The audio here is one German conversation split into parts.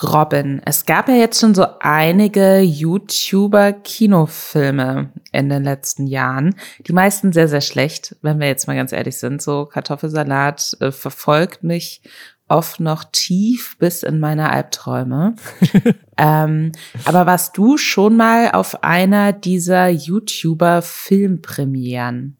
Robin, es gab ja jetzt schon so einige YouTuber-Kinofilme in den letzten Jahren. Die meisten sehr, sehr schlecht, wenn wir jetzt mal ganz ehrlich sind. So Kartoffelsalat äh, verfolgt mich oft noch tief bis in meine Albträume. ähm, aber warst du schon mal auf einer dieser YouTuber-Filmpremieren?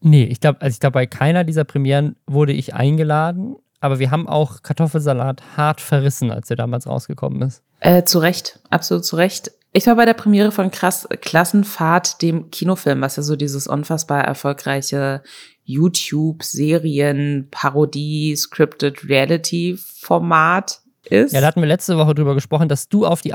Nee, ich glaube, also ich glaube, bei keiner dieser Premieren wurde ich eingeladen, aber wir haben auch Kartoffelsalat hart verrissen, als er damals rausgekommen ist. Äh, zu Recht, absolut zu Recht. Ich war bei der Premiere von Krass, Klassenfahrt, dem Kinofilm, was ja so dieses unfassbar erfolgreiche YouTube-Serien, Parodie, Scripted Reality-Format ist. Ja, da hatten wir letzte Woche drüber gesprochen, dass du auf die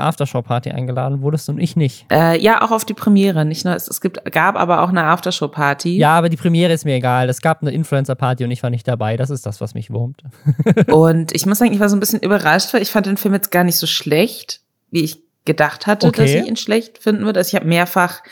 Aftershow-Party eingeladen wurdest und ich nicht. Äh, ja, auch auf die Premiere. Nicht nur, es, es gibt, gab aber auch eine Aftershow-Party. Ja, aber die Premiere ist mir egal. Es gab eine Influencer-Party und ich war nicht dabei. Das ist das, was mich wurmt. und ich muss sagen, ich war so ein bisschen überrascht, weil ich fand den Film jetzt gar nicht so schlecht, wie ich gedacht hatte, okay. dass ich ihn schlecht finden würde. Also ich habe mehrfach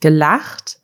gelacht.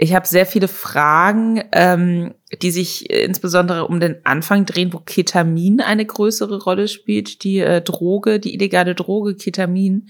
Ich habe sehr viele Fragen, ähm, die sich äh, insbesondere um den Anfang drehen, wo Ketamin eine größere Rolle spielt. Die äh, Droge, die illegale Droge Ketamin.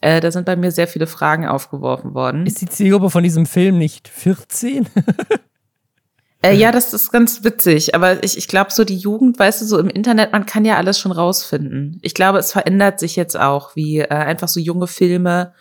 Äh, da sind bei mir sehr viele Fragen aufgeworfen worden. Ist die Zielgruppe von diesem Film nicht 14? Äh, ja, das ist ganz witzig. Aber ich, ich glaube, so die Jugend, weißt du, so im Internet, man kann ja alles schon rausfinden. Ich glaube, es verändert sich jetzt auch, wie äh, einfach so junge Filme.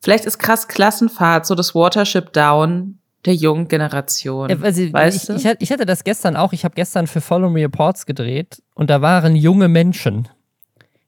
Vielleicht ist krass Klassenfahrt, so das Watership Down der jungen Generation. Also, weißt ich, du? Ich, ich hatte das gestern auch. Ich habe gestern für Follow Me Reports gedreht und da waren junge Menschen.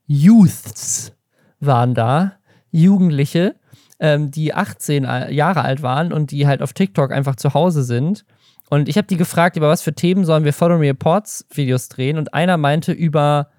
Youths waren da. Jugendliche, ähm, die 18 Jahre alt waren und die halt auf TikTok einfach zu Hause sind und ich habe die gefragt, über was für Themen sollen wir Follow Me Reports Videos drehen. Und einer meinte über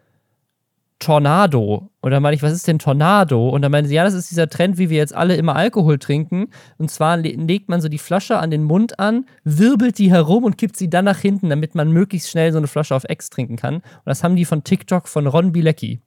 Tornado. Und dann meinte ich, was ist denn Tornado? Und dann meinte sie, ja, das ist dieser Trend, wie wir jetzt alle immer Alkohol trinken. Und zwar legt man so die Flasche an den Mund an, wirbelt die herum und kippt sie dann nach hinten, damit man möglichst schnell so eine Flasche auf Ex trinken kann. Und das haben die von TikTok von Ron Bilecki.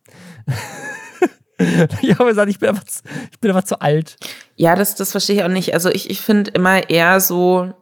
ich habe gesagt, ich bin, einfach zu, ich bin einfach zu alt. Ja, das, das verstehe ich auch nicht. Also ich, ich finde immer eher so,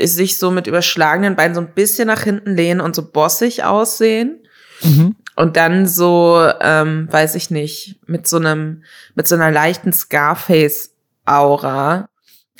sich so mit überschlagenen Beinen so ein bisschen nach hinten lehnen und so bossig aussehen. Mhm. Und dann so, ähm, weiß ich nicht, mit so einem, mit so einer leichten Scarface-Aura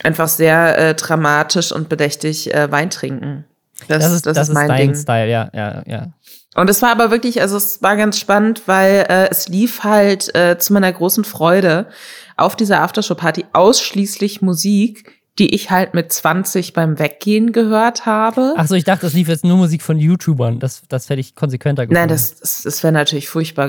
einfach sehr äh, dramatisch und bedächtig äh, Wein trinken. Das, das ist, das, das ist mein Ding. Style, ja, ja, ja. Und es war aber wirklich, also es war ganz spannend, weil äh, es lief halt äh, zu meiner großen Freude auf dieser Aftershow-Party ausschließlich Musik, die ich halt mit 20 beim Weggehen gehört habe. Ach so, ich dachte, das lief jetzt nur Musik von YouTubern. Das, das hätte ich konsequenter gefunden. Nein, das, das, das wäre natürlich furchtbar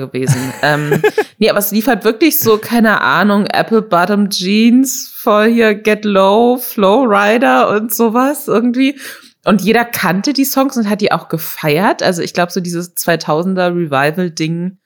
gewesen. ähm, nee, aber es lief halt wirklich so, keine Ahnung, Apple Bottom Jeans vor hier Get Low, Flow Rider und sowas irgendwie. Und jeder kannte die Songs und hat die auch gefeiert. Also ich glaube, so dieses 2000er Revival-Ding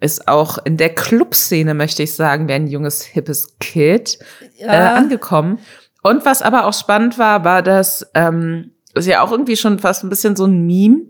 ist auch in der Clubszene, möchte ich sagen, wie ein junges, hippes Kid ja. äh, angekommen. Und was aber auch spannend war, war, dass ähm, ist ja auch irgendwie schon fast ein bisschen so ein Meme.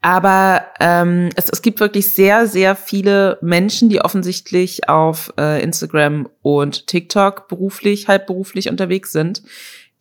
Aber ähm, es, es gibt wirklich sehr, sehr viele Menschen, die offensichtlich auf äh, Instagram und TikTok beruflich, halbberuflich unterwegs sind,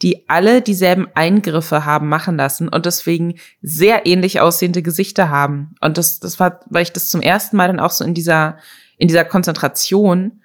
die alle dieselben Eingriffe haben machen lassen und deswegen sehr ähnlich aussehende Gesichter haben. Und das, das war, weil ich das zum ersten Mal dann auch so in dieser, in dieser Konzentration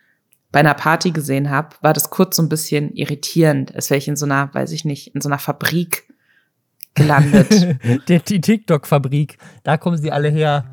bei einer Party gesehen habe, war das kurz so ein bisschen irritierend, als wäre ich in so einer, weiß ich nicht, in so einer Fabrik gelandet. die, die TikTok-Fabrik, da kommen sie alle her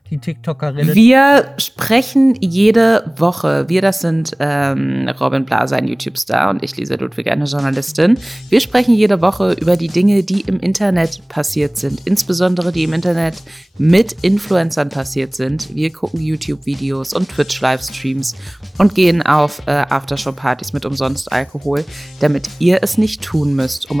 die TikTokerinnen. Wir sprechen jede Woche, wir das sind ähm, Robin Blaser, ein YouTube-Star und ich, Lisa Ludwig, eine Journalistin. Wir sprechen jede Woche über die Dinge, die im Internet passiert sind, insbesondere die im Internet mit Influencern passiert sind. Wir gucken YouTube-Videos und Twitch-Livestreams und gehen auf äh, Aftershow-Partys mit umsonst Alkohol, damit ihr es nicht tun müsst, um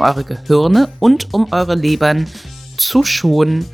eure Gehirne und um eure Lebern zu schonen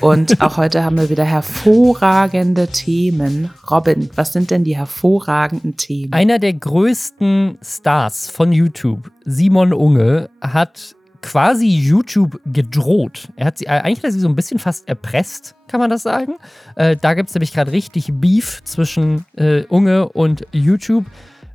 und auch heute haben wir wieder hervorragende Themen. Robin, was sind denn die hervorragenden Themen? Einer der größten Stars von YouTube, Simon Unge, hat quasi YouTube gedroht. Er hat sie äh, eigentlich hat sie so ein bisschen fast erpresst, kann man das sagen. Äh, da gibt es nämlich gerade richtig Beef zwischen äh, Unge und YouTube.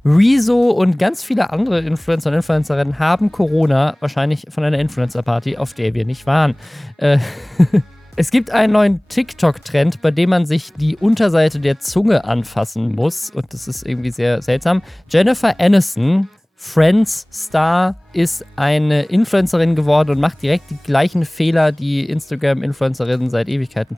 Rezo und ganz viele andere Influencer und Influencerinnen haben Corona, wahrscheinlich von einer Influencer-Party, auf der wir nicht waren. Äh, Es gibt einen neuen TikTok-Trend, bei dem man sich die Unterseite der Zunge anfassen muss. Und das ist irgendwie sehr seltsam. Jennifer Aniston, Friends-Star, ist eine Influencerin geworden und macht direkt die gleichen Fehler, die Instagram-Influencerinnen seit Ewigkeiten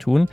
tun.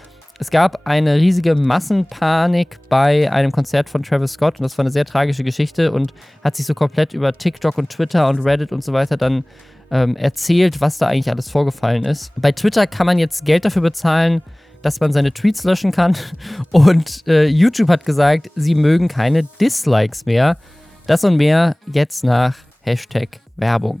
Es gab eine riesige Massenpanik bei einem Konzert von Travis Scott und das war eine sehr tragische Geschichte und hat sich so komplett über TikTok und Twitter und Reddit und so weiter dann ähm, erzählt, was da eigentlich alles vorgefallen ist. Bei Twitter kann man jetzt Geld dafür bezahlen, dass man seine Tweets löschen kann und äh, YouTube hat gesagt, sie mögen keine Dislikes mehr. Das und mehr jetzt nach Hashtag Werbung.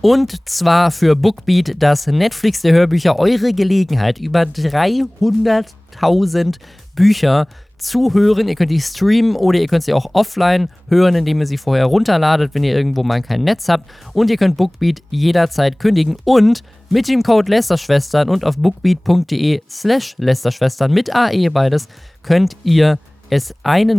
Und zwar für Bookbeat, das Netflix der Hörbücher, eure Gelegenheit, über 300.000 Bücher zu hören. Ihr könnt die streamen oder ihr könnt sie auch offline hören, indem ihr sie vorher runterladet, wenn ihr irgendwo mal kein Netz habt. Und ihr könnt Bookbeat jederzeit kündigen. Und mit dem Code Lästerschwestern und auf bookbeat.de slash Lästerschwestern mit AE beides könnt ihr es einen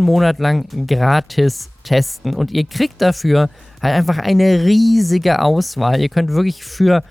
Monat lang gratis testen und ihr kriegt dafür halt einfach eine riesige Auswahl. Ihr könnt wirklich für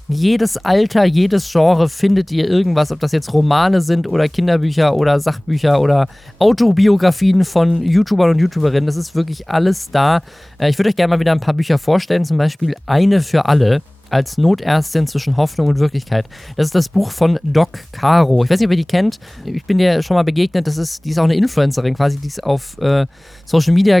jedes Alter, jedes Genre findet ihr irgendwas, ob das jetzt Romane sind oder Kinderbücher oder Sachbücher oder Autobiografien von YouTubern und YouTuberinnen. Das ist wirklich alles da. Äh, ich würde euch gerne mal wieder ein paar Bücher vorstellen, zum Beispiel Eine für alle als Notärztin zwischen Hoffnung und Wirklichkeit. Das ist das Buch von Doc Caro. Ich weiß nicht, ob ihr die kennt. Ich bin dir schon mal begegnet. Das ist, die ist auch eine Influencerin quasi. Die ist auf äh, Social Media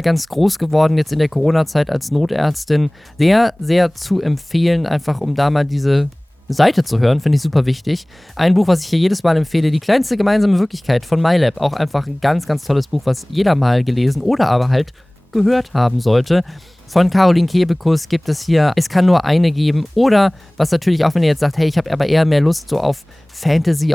ganz groß geworden, jetzt in der Corona-Zeit als Notärztin. Sehr, sehr zu empfehlen, einfach um da mal diese Seite zu hören, finde ich super wichtig. Ein Buch, was ich hier jedes Mal empfehle, Die kleinste gemeinsame Wirklichkeit von MyLab. Auch einfach ein ganz, ganz tolles Buch, was jeder mal gelesen oder aber halt gehört haben sollte. Von Caroline Kebekus gibt es hier Es kann nur eine geben. Oder, was natürlich auch, wenn ihr jetzt sagt, hey, ich habe aber eher mehr Lust so auf Fantasy,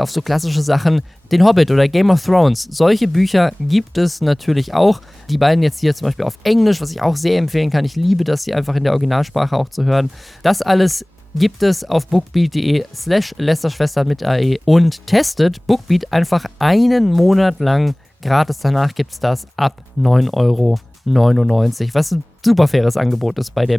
auf so klassische Sachen, Den Hobbit oder Game of Thrones. Solche Bücher gibt es natürlich auch. Die beiden jetzt hier zum Beispiel auf Englisch, was ich auch sehr empfehlen kann. Ich liebe das, sie einfach in der Originalsprache auch zu hören. Das alles gibt es auf bookbeat.de slash Lästerschwestern mit AE und testet Bookbeat einfach einen Monat lang gratis. Danach gibt es das ab 9 Euro 99, was ein super faires Angebot ist bei der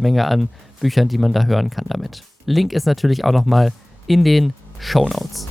Menge an Büchern, die man da hören kann damit. Link ist natürlich auch nochmal in den Show Notes.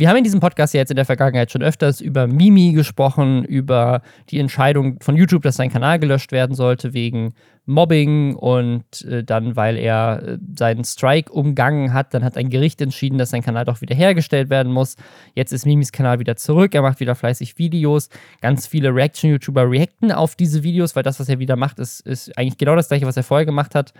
Wir haben in diesem Podcast ja jetzt in der Vergangenheit schon öfters über Mimi gesprochen, über die Entscheidung von YouTube, dass sein Kanal gelöscht werden sollte wegen Mobbing und äh, dann, weil er äh, seinen Strike umgangen hat, dann hat ein Gericht entschieden, dass sein Kanal doch wiederhergestellt werden muss. Jetzt ist Mimis Kanal wieder zurück, er macht wieder fleißig Videos. Ganz viele Reaction-YouTuber reacten auf diese Videos, weil das, was er wieder macht, ist, ist eigentlich genau das gleiche, was er vorher gemacht hat.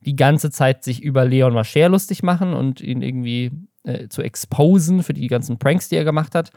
Die ganze Zeit sich über Leon Mascher lustig machen und ihn irgendwie äh, zu exposen für die ganzen Pranks, die er gemacht hat.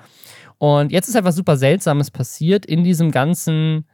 Und jetzt ist etwas super Seltsames passiert in diesem ganzen,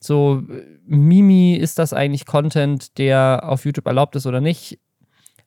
so, Mimi, ist das eigentlich Content, der auf YouTube erlaubt ist oder nicht?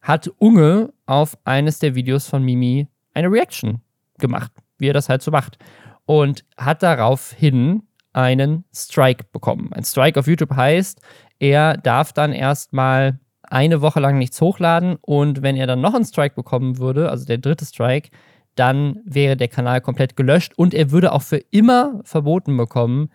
Hat Unge auf eines der Videos von Mimi eine Reaction gemacht, wie er das halt so macht. Und hat daraufhin einen Strike bekommen. Ein Strike auf YouTube heißt, er darf dann erstmal eine Woche lang nichts hochladen und wenn er dann noch einen Strike bekommen würde, also der dritte Strike, dann wäre der Kanal komplett gelöscht und er würde auch für immer verboten bekommen,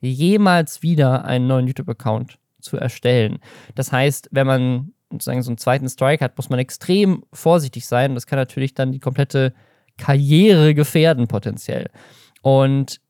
jemals wieder einen neuen YouTube-Account zu erstellen. Das heißt, wenn man sozusagen so einen zweiten Strike hat, muss man extrem vorsichtig sein. Das kann natürlich dann die komplette Karriere gefährden, potenziell. Und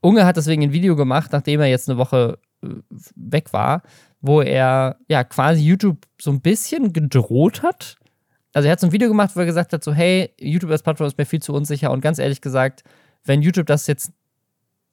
Unge hat deswegen ein Video gemacht, nachdem er jetzt eine Woche weg war, wo er ja quasi YouTube so ein bisschen gedroht hat. Also er hat so ein Video gemacht, wo er gesagt hat, so hey, YouTube als Plattform ist mir viel zu unsicher und ganz ehrlich gesagt, wenn YouTube das jetzt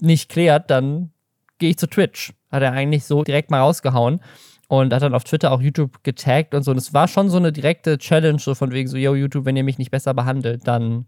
nicht klärt, dann gehe ich zu Twitch. Hat er eigentlich so direkt mal rausgehauen und hat dann auf Twitter auch YouTube getaggt und so. Und es war schon so eine direkte Challenge, so von wegen so, yo, YouTube, wenn ihr mich nicht besser behandelt, dann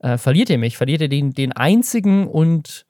äh, verliert ihr mich. Verliert ihr den, den einzigen und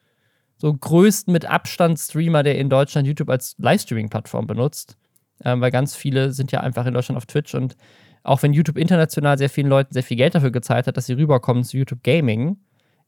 so größten mit Abstand Streamer, der in Deutschland YouTube als Livestreaming-Plattform benutzt. Ähm, weil ganz viele sind ja einfach in Deutschland auf Twitch und auch wenn YouTube international sehr vielen Leuten sehr viel Geld dafür gezahlt hat, dass sie rüberkommen zu YouTube Gaming,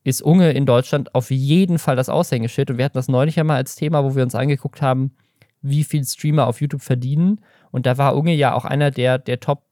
ist Unge in Deutschland auf jeden Fall das Aushängeschild. Und wir hatten das neulich einmal als Thema, wo wir uns angeguckt haben, wie viel Streamer auf YouTube verdienen. Und da war Unge ja auch einer der, der Top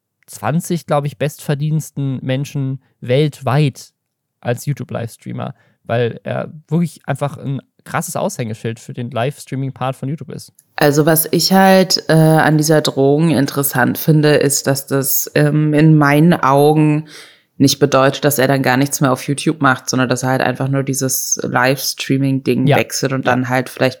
20, glaube ich, bestverdienendsten Menschen weltweit als YouTube-Livestreamer weil er wirklich einfach ein krasses Aushängeschild für den Livestreaming-Part von YouTube ist. Also was ich halt äh, an dieser Drohung interessant finde, ist, dass das ähm, in meinen Augen nicht bedeutet, dass er dann gar nichts mehr auf YouTube macht, sondern dass er halt einfach nur dieses Livestreaming-Ding ja. wechselt und dann halt vielleicht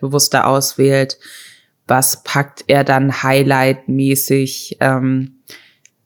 bewusster auswählt, was packt er dann Highlight-mäßig ähm,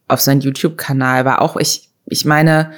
auf seinen YouTube-Kanal. Aber auch ich, ich meine,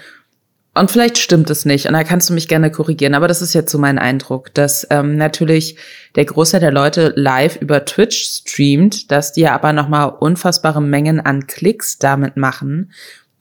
und vielleicht stimmt es nicht, und da kannst du mich gerne korrigieren, aber das ist jetzt so mein Eindruck, dass ähm, natürlich der Großteil der Leute live über Twitch streamt, dass die aber nochmal unfassbare Mengen an Klicks damit machen,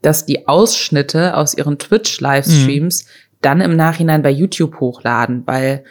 dass die Ausschnitte aus ihren Twitch-Livestreams mhm. dann im Nachhinein bei YouTube hochladen, weil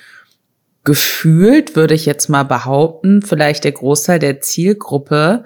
gefühlt, würde ich jetzt mal behaupten, vielleicht der Großteil der Zielgruppe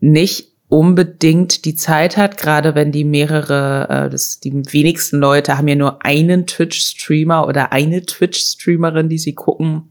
nicht unbedingt die Zeit hat, gerade wenn die mehrere, äh, das, die wenigsten Leute haben ja nur einen Twitch-Streamer oder eine Twitch-Streamerin, die sie gucken,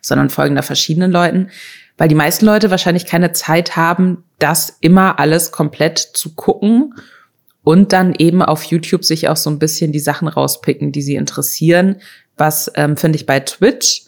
sondern folgen da verschiedenen Leuten, weil die meisten Leute wahrscheinlich keine Zeit haben, das immer alles komplett zu gucken und dann eben auf YouTube sich auch so ein bisschen die Sachen rauspicken, die sie interessieren, was ähm, finde ich bei Twitch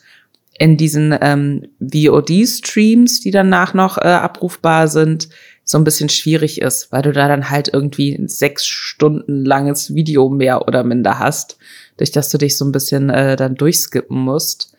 in diesen ähm, VOD-Streams, die danach noch äh, abrufbar sind, so ein bisschen schwierig ist, weil du da dann halt irgendwie ein sechs Stunden langes Video mehr oder minder hast, durch das du dich so ein bisschen äh, dann durchskippen musst.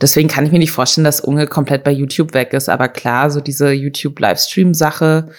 Deswegen kann ich mir nicht vorstellen, dass Unge komplett bei YouTube weg ist. Aber klar, so diese YouTube-Livestream-Sache,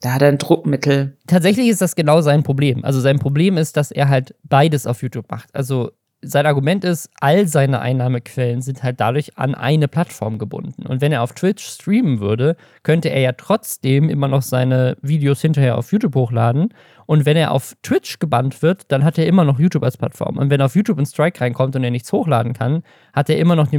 da hat er ein Druckmittel. Tatsächlich ist das genau sein Problem. Also sein Problem ist, dass er halt beides auf YouTube macht. Also sein Argument ist, all seine Einnahmequellen sind halt dadurch an eine Plattform gebunden. Und wenn er auf Twitch streamen würde, könnte er ja trotzdem immer noch seine Videos hinterher auf YouTube hochladen. Und wenn er auf Twitch gebannt wird, dann hat er immer noch YouTube als Plattform. Und wenn auf YouTube ein Strike reinkommt und er nichts hochladen kann, hat er immer noch die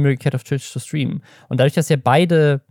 Möglichkeit, auf Twitch zu streamen. Und dadurch, dass er beide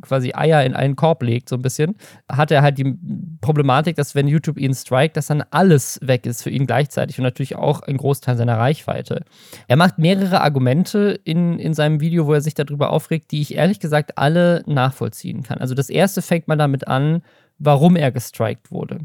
quasi Eier in einen Korb legt, so ein bisschen, hat er halt die Problematik, dass wenn YouTube ihn strikt, dass dann alles weg ist für ihn gleichzeitig und natürlich auch ein Großteil seiner Reichweite. Er macht mehrere Argumente in, in seinem Video, wo er sich darüber aufregt, die ich ehrlich gesagt alle nachvollziehen kann. Also das erste fängt mal damit an, warum er gestrikt wurde.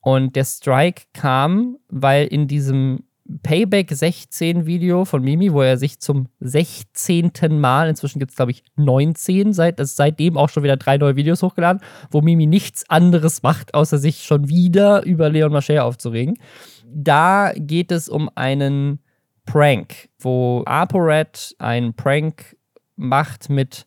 Und der Strike kam, weil in diesem Payback 16 Video von Mimi, wo er sich zum 16. Mal, inzwischen gibt es glaube ich 19, seit, das seitdem auch schon wieder drei neue Videos hochgeladen, wo Mimi nichts anderes macht, außer sich schon wieder über Leon Mascher aufzuregen. Da geht es um einen Prank, wo ApoRed einen Prank macht mit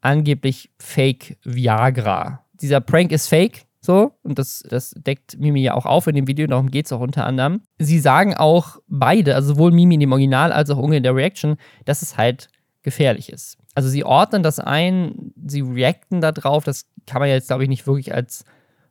angeblich Fake Viagra. Dieser Prank ist fake, so, und das, das deckt Mimi ja auch auf in dem Video, darum geht es auch unter anderem. Sie sagen auch beide, also sowohl Mimi in dem Original als auch Unge in der Reaction, dass es halt gefährlich ist. Also sie ordnen das ein, sie reacten darauf, das kann man jetzt, glaube ich, nicht wirklich als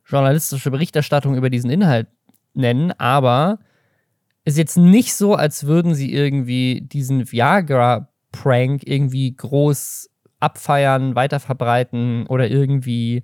journalistische Berichterstattung über diesen Inhalt nennen, aber es ist jetzt nicht so, als würden sie irgendwie diesen Viagra-Prank irgendwie groß abfeiern, weiterverbreiten oder irgendwie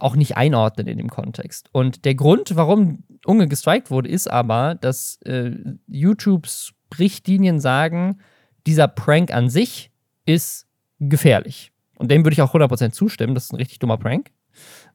auch nicht einordnen in dem Kontext. Und der Grund, warum Unge gestrikt wurde, ist aber, dass äh, YouTubes Richtlinien sagen, dieser Prank an sich ist gefährlich. Und dem würde ich auch 100% zustimmen, das ist ein richtig dummer Prank.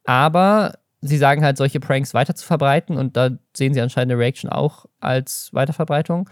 Aber sie sagen halt, solche Pranks weiter zu verbreiten, und da sehen sie anscheinend eine Reaction auch als Weiterverbreitung,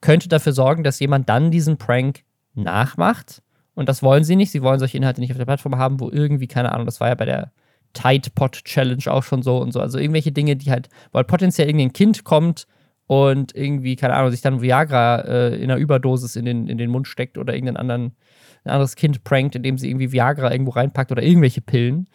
könnte dafür sorgen, dass jemand dann diesen Prank nachmacht. Und das wollen sie nicht. Sie wollen solche Inhalte nicht auf der Plattform haben, wo irgendwie, keine Ahnung, das war ja bei der Tide Pot Challenge auch schon so und so. Also irgendwelche Dinge, die halt, weil potenziell irgendein Kind kommt und irgendwie, keine Ahnung, sich dann Viagra äh, in einer Überdosis in den, in den Mund steckt oder irgendein anderen, ein anderes Kind prankt, indem sie irgendwie Viagra irgendwo reinpackt oder irgendwelche Pillen,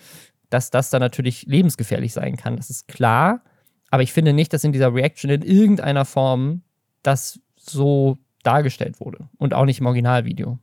dass das dann natürlich lebensgefährlich sein kann. Das ist klar. Aber ich finde nicht, dass in dieser Reaction in irgendeiner Form das so dargestellt wurde. Und auch nicht im Originalvideo.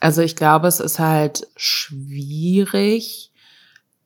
Also ich glaube, es ist halt schwierig,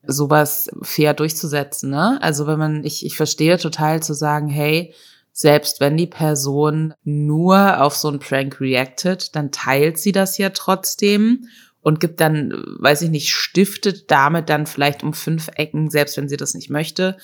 sowas fair durchzusetzen. Ne? Also wenn man, ich, ich verstehe total zu sagen, hey, selbst wenn die Person nur auf so einen Prank reactet, dann teilt sie das ja trotzdem und gibt dann, weiß ich nicht, stiftet damit dann vielleicht um fünf Ecken, selbst wenn sie das nicht möchte,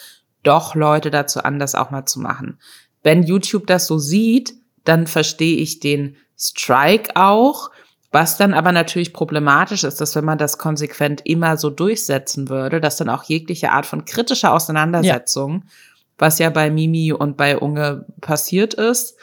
doch Leute dazu an, das auch mal zu machen. Wenn YouTube das so sieht, dann verstehe ich den Strike auch, was dann aber natürlich problematisch ist, dass wenn man das konsequent immer so durchsetzen würde, dass dann auch jegliche Art von kritischer Auseinandersetzung, ja. was ja bei Mimi und bei Unge passiert ist,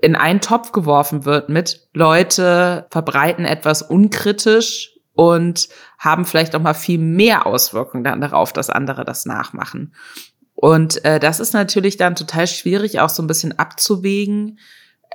in einen Topf geworfen wird mit Leute verbreiten etwas unkritisch und haben vielleicht auch mal viel mehr Auswirkungen dann darauf, dass andere das nachmachen. Und äh, das ist natürlich dann total schwierig, auch so ein bisschen abzuwägen.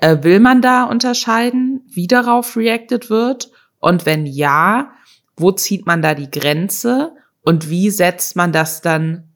Äh, will man da unterscheiden, wie darauf reacted wird? Und wenn ja, wo zieht man da die Grenze? Und wie setzt man das dann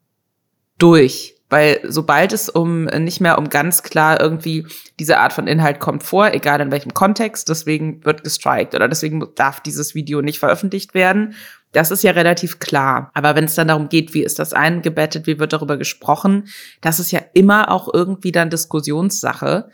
durch? Weil sobald es um nicht mehr um ganz klar irgendwie diese Art von Inhalt kommt vor, egal in welchem Kontext, deswegen wird gestrikt oder deswegen darf dieses Video nicht veröffentlicht werden, das ist ja relativ klar. Aber wenn es dann darum geht, wie ist das eingebettet, wie wird darüber gesprochen, das ist ja immer auch irgendwie dann Diskussionssache.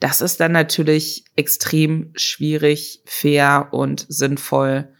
Das ist dann natürlich extrem schwierig, fair und sinnvoll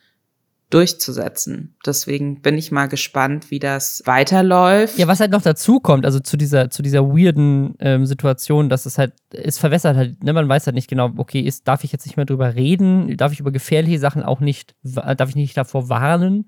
durchzusetzen. Deswegen bin ich mal gespannt, wie das weiterläuft. Ja, was halt noch dazu kommt, also zu dieser, zu dieser weirden ähm, Situation, dass es halt, es verwässert halt, ne, man weiß halt nicht genau, okay, ist, darf ich jetzt nicht mehr drüber reden, darf ich über gefährliche Sachen auch nicht, darf ich nicht davor warnen?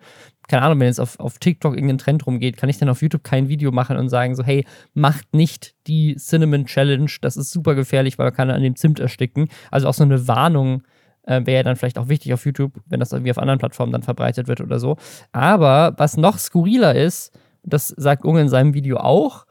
Keine Ahnung, wenn jetzt auf, auf TikTok irgendein Trend rumgeht, kann ich dann auf YouTube kein Video machen und sagen so, hey, macht nicht die Cinnamon Challenge, das ist super gefährlich, weil man kann an dem Zimt ersticken. Also auch so eine Warnung, äh, Wäre ja dann vielleicht auch wichtig auf YouTube, wenn das irgendwie auf anderen Plattformen dann verbreitet wird oder so. Aber was noch skurriler ist, das sagt Unge in seinem Video auch,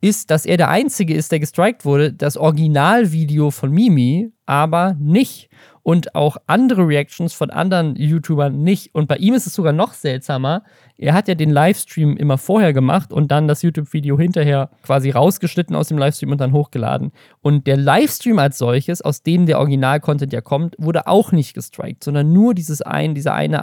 ist, dass er der Einzige ist, der gestrikt wurde, das Originalvideo von Mimi, aber nicht und auch andere Reactions von anderen YouTubern nicht. Und bei ihm ist es sogar noch seltsamer. Er hat ja den Livestream immer vorher gemacht und dann das YouTube-Video hinterher quasi rausgeschnitten aus dem Livestream und dann hochgeladen. Und der Livestream als solches, aus dem der Original-Content ja kommt, wurde auch nicht gestrikt, sondern nur dieses ein, dieser eine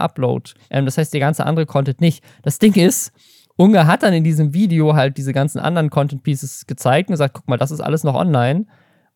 Upload. Ähm, das heißt, der ganze andere Content nicht. Das Ding ist, Unge hat dann in diesem Video halt diese ganzen anderen Content Pieces gezeigt und gesagt, guck mal, das ist alles noch online.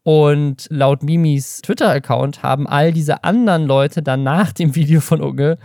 Und laut Mimis Twitter-Account haben all diese anderen Leute dann nach dem Video von Unge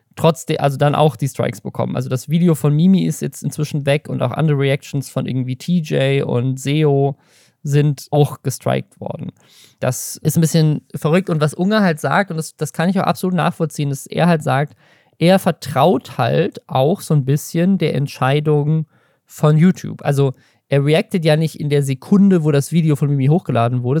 trotzdem, also dann auch die Strikes bekommen. Also das Video von Mimi ist jetzt inzwischen weg und auch andere Reactions von irgendwie TJ und SEO sind auch gestrikt worden. Das ist ein bisschen verrückt. Und was Unge halt sagt, und das, das kann ich auch absolut nachvollziehen, dass er halt sagt, er vertraut halt auch so ein bisschen der Entscheidung von YouTube. Also er reactet ja nicht in der Sekunde, wo das Video von Mimi hochgeladen wurde,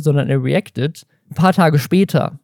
sondern er reactet ein paar Tage später.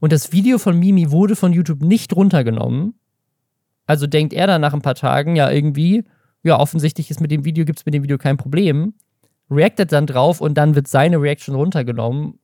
Und das Video von Mimi wurde von YouTube nicht runtergenommen. Also denkt er dann nach ein paar Tagen, ja, irgendwie, ja, offensichtlich ist mit dem Video, gibt es mit dem Video kein Problem. Reactet dann drauf und dann wird seine Reaction runtergenommen.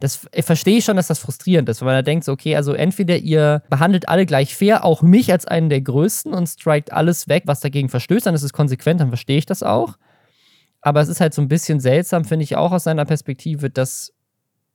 Das verstehe ich schon, dass das frustrierend ist, weil man da denkt, okay, also entweder ihr behandelt alle gleich fair, auch mich als einen der Größten und strikt alles weg, was dagegen verstößt, dann ist es konsequent, dann verstehe ich das auch. Aber es ist halt so ein bisschen seltsam, finde ich auch aus seiner Perspektive, dass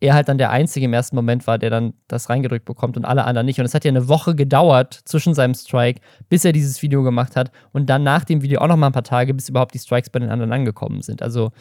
er halt dann der Einzige im ersten Moment war, der dann das reingedrückt bekommt und alle anderen nicht. Und es hat ja eine Woche gedauert zwischen seinem Strike, bis er dieses Video gemacht hat und dann nach dem Video auch noch mal ein paar Tage, bis überhaupt die Strikes bei den anderen angekommen sind. Also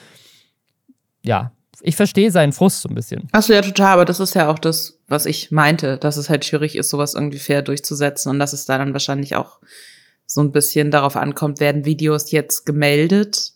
ja, ich verstehe seinen Frust so ein bisschen. Achso, ja, total, aber das ist ja auch das, was ich meinte, dass es halt schwierig ist, sowas irgendwie fair durchzusetzen und dass es da dann wahrscheinlich auch so ein bisschen darauf ankommt, werden Videos jetzt gemeldet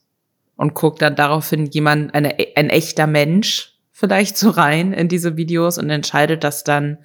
und guckt dann daraufhin jemand, eine, ein echter Mensch vielleicht so rein in diese Videos und entscheidet das dann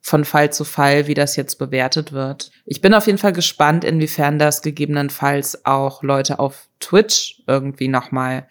von Fall zu Fall, wie das jetzt bewertet wird. Ich bin auf jeden Fall gespannt, inwiefern das gegebenenfalls auch Leute auf Twitch irgendwie nochmal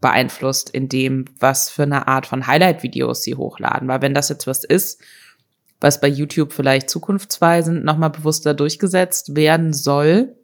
beeinflusst in dem, was für eine Art von Highlight-Videos sie hochladen. Weil wenn das jetzt was ist, was bei YouTube vielleicht zukunftsweisend nochmal bewusster durchgesetzt werden soll,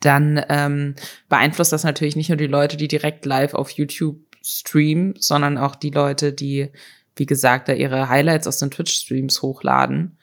dann ähm, beeinflusst das natürlich nicht nur die Leute, die direkt live auf YouTube streamen, sondern auch die Leute, die, wie gesagt, da ihre Highlights aus den Twitch-Streams hochladen.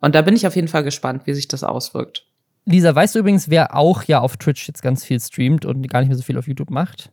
Und da bin ich auf jeden Fall gespannt, wie sich das auswirkt. Lisa, weißt du übrigens, wer auch ja auf Twitch jetzt ganz viel streamt und gar nicht mehr so viel auf YouTube macht?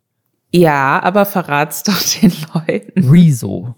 Ja, aber verrat's doch den Leuten. Rezo.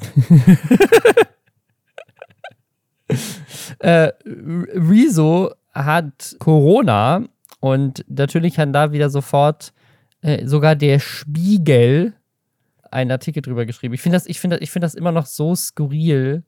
äh, Rezo hat Corona und natürlich hat da wieder sofort äh, sogar der Spiegel einen Artikel drüber geschrieben. Ich finde das, ich finde ich finde das immer noch so skurril,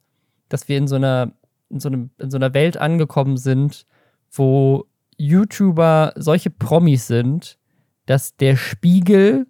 dass wir in so einer, in so einem, in so einer Welt angekommen sind, wo YouTuber solche Promis sind, dass der Spiegel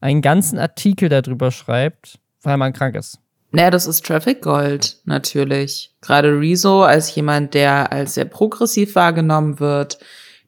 einen ganzen Artikel darüber schreibt, weil man krank ist. Naja, das ist Traffic Gold, natürlich. Gerade Rezo als jemand, der als sehr progressiv wahrgenommen wird,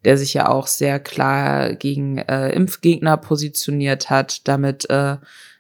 der sich ja auch sehr klar gegen äh, Impfgegner positioniert hat, damit äh,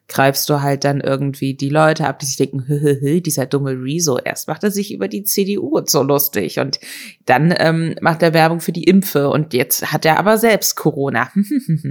greifst du halt dann irgendwie die Leute ab, die sich denken, hö, hö, hö, dieser dumme Rezo, erst macht er sich über die CDU so lustig und dann ähm, macht er Werbung für die Impfe und jetzt hat er aber selbst Corona.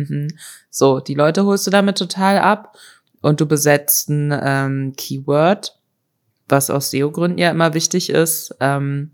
so, die Leute holst du damit total ab und du besetzt ein ähm, Keyword, was aus SEO-Gründen ja immer wichtig ist, ähm,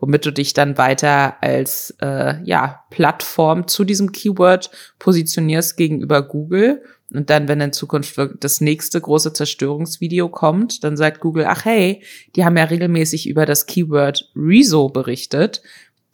womit du dich dann weiter als äh, ja, Plattform zu diesem Keyword positionierst gegenüber Google und dann, wenn in Zukunft das nächste große Zerstörungsvideo kommt, dann sagt Google, ach hey, die haben ja regelmäßig über das Keyword Rezo berichtet.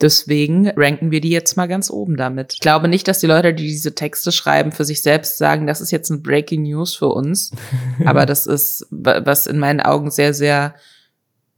Deswegen ranken wir die jetzt mal ganz oben damit. Ich glaube nicht, dass die Leute, die diese Texte schreiben, für sich selbst sagen, das ist jetzt ein Breaking News für uns. Aber das ist, was in meinen Augen sehr, sehr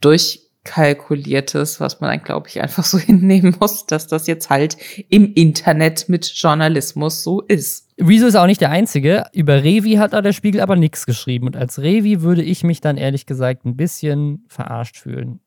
durch kalkuliertes, was man dann, glaube ich, einfach so hinnehmen muss, dass das jetzt halt im Internet mit Journalismus so ist. Rezo ist auch nicht der Einzige. Über Revi hat da der Spiegel aber nichts geschrieben. Und als Revi würde ich mich dann ehrlich gesagt ein bisschen verarscht fühlen.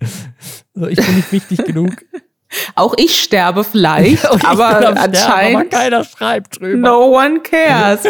so, ich bin nicht wichtig genug. Auch ich sterbe vielleicht, ich aber anscheinend sterben, aber keiner schreibt drüber. No one cares.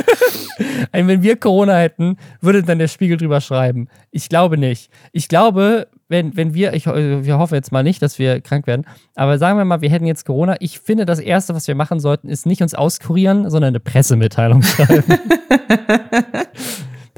wenn wir Corona hätten, würde dann der Spiegel drüber schreiben. Ich glaube nicht. Ich glaube, wenn, wenn wir, ich, wir hoffen jetzt mal nicht, dass wir krank werden, aber sagen wir mal, wir hätten jetzt Corona. Ich finde, das Erste, was wir machen sollten, ist nicht uns auskurieren, sondern eine Pressemitteilung schreiben.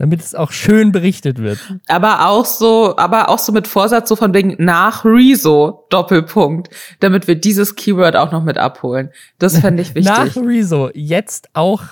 damit es auch schön berichtet wird. Aber auch so, aber auch so mit Vorsatz so von wegen nach Rezo Doppelpunkt, damit wir dieses Keyword auch noch mit abholen. Das fände ich wichtig. nach Rezo jetzt auch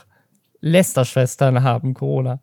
Lester-Schwestern haben Corona.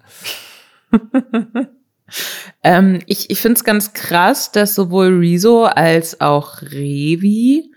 Ähm, ich ich finde es ganz krass, dass sowohl Rezo als auch Revi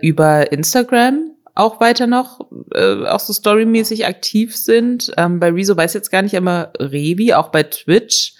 über Instagram auch weiter noch, äh, auch so storymäßig aktiv sind. Ähm, bei Rezo weiß jetzt gar nicht immer Revi, auch bei Twitch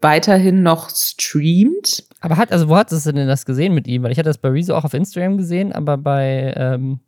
weiterhin noch streamt. Aber hat, also wo hat es denn das gesehen mit ihm? Weil ich hatte das bei Rezo auch auf Instagram gesehen, aber bei ähm,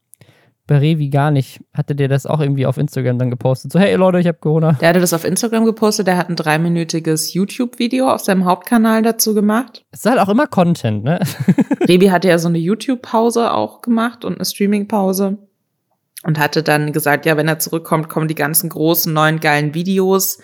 bei Revi gar nicht. Hatte der das auch irgendwie auf Instagram dann gepostet? So, hey Leute, ich habe Corona. Der hatte das auf Instagram gepostet, der hat ein dreiminütiges YouTube-Video auf seinem Hauptkanal dazu gemacht. Es ist halt auch immer Content, ne? Revi hatte ja so eine YouTube-Pause auch gemacht und eine Streaming-Pause. Und hatte dann gesagt, ja, wenn er zurückkommt, kommen die ganzen großen, neuen, geilen Videos.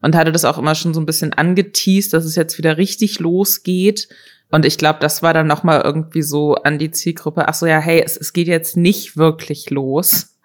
Und hatte das auch immer schon so ein bisschen angeteased, dass es jetzt wieder richtig losgeht. Und ich glaube, das war dann noch mal irgendwie so an die Zielgruppe, ach so, ja, hey, es, es geht jetzt nicht wirklich los,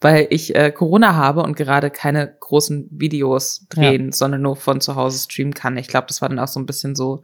weil ich äh, Corona habe und gerade keine großen Videos drehen, ja. sondern nur von zu Hause streamen kann. Ich glaube, das war dann auch so ein bisschen so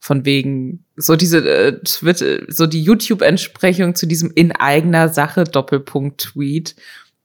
von wegen so diese äh, Twitter, so die YouTube-Entsprechung zu diesem in eigener Sache Doppelpunkt-Tweet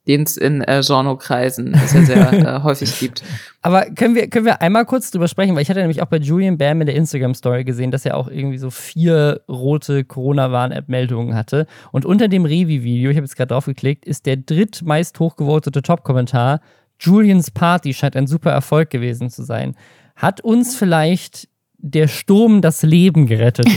den es in äh, Genre-Kreisen sehr, sehr äh, häufig gibt. Aber können wir, können wir einmal kurz drüber sprechen, weil ich hatte nämlich auch bei Julian Bam in der Instagram-Story gesehen, dass er auch irgendwie so vier rote Corona-Warn-App-Meldungen hatte. Und unter dem Revi-Video, ich habe jetzt gerade drauf geklickt, ist der drittmeist hochgevotete Top-Kommentar, Julians Party scheint ein super Erfolg gewesen zu sein. Hat uns vielleicht der Sturm das Leben gerettet,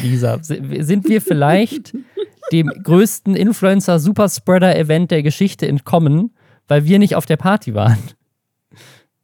Lisa? Sind wir vielleicht dem größten Influencer-Superspreader-Event der Geschichte entkommen, weil wir nicht auf der Party waren.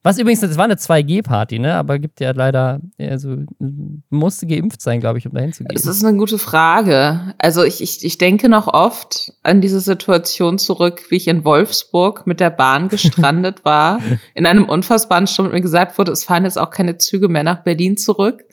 Was übrigens, das war eine 2G-Party, ne? Aber gibt ja leider, also musste geimpft sein, glaube ich, um dahin zu gehen. Das ist eine gute Frage. Also ich, ich, ich denke noch oft an diese Situation zurück, wie ich in Wolfsburg mit der Bahn gestrandet war, in einem unfassbaren Sturm mir gesagt wurde, es fahren jetzt auch keine Züge mehr nach Berlin zurück.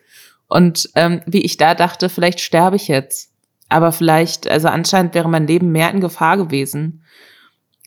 Und ähm, wie ich da dachte, vielleicht sterbe ich jetzt. Aber vielleicht, also anscheinend wäre mein Leben mehr in Gefahr gewesen,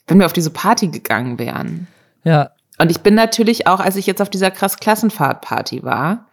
wenn wir auf diese Party gegangen wären. Ja. Und ich bin natürlich auch, als ich jetzt auf dieser krass Klassenfahrtparty war,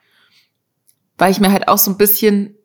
war ich mir halt auch so ein bisschen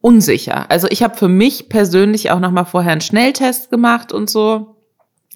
unsicher. Also ich habe für mich persönlich auch noch mal vorher einen Schnelltest gemacht und so.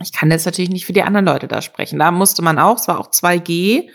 Ich kann jetzt natürlich nicht für die anderen Leute da sprechen. Da musste man auch, es war auch 2G.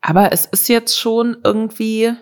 Aber es ist jetzt schon irgendwie,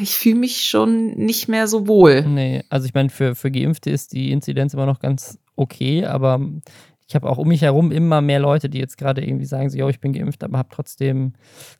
ich fühle mich schon nicht mehr so wohl. Nee, also ich meine, für, für Geimpfte ist die Inzidenz immer noch ganz okay, aber ich habe auch um mich herum immer mehr Leute, die jetzt gerade irgendwie sagen, so, yo, ich bin geimpft, aber habe trotzdem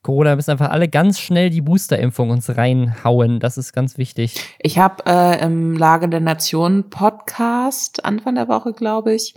Corona. Wir müssen einfach alle ganz schnell die Boosterimpfung uns reinhauen. Das ist ganz wichtig. Ich habe äh, im Lage der Nation Podcast Anfang der Woche, glaube ich,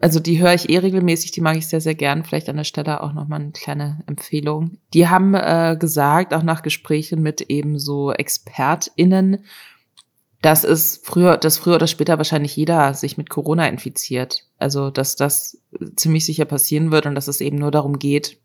also die höre ich eh regelmäßig, die mag ich sehr, sehr gern. Vielleicht an der Stelle auch nochmal eine kleine Empfehlung. Die haben äh, gesagt, auch nach Gesprächen mit eben so ExpertInnen, dass es früher, dass früher oder später wahrscheinlich jeder sich mit Corona infiziert. Also, dass das ziemlich sicher passieren wird und dass es eben nur darum geht,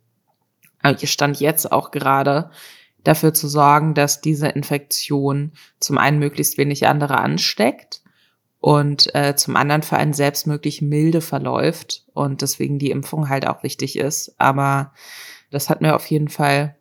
ich stand jetzt auch gerade, dafür zu sorgen, dass diese Infektion zum einen möglichst wenig andere ansteckt und äh, zum anderen für einen selbst möglich milde verläuft und deswegen die Impfung halt auch wichtig ist. Aber das hat mir auf jeden Fall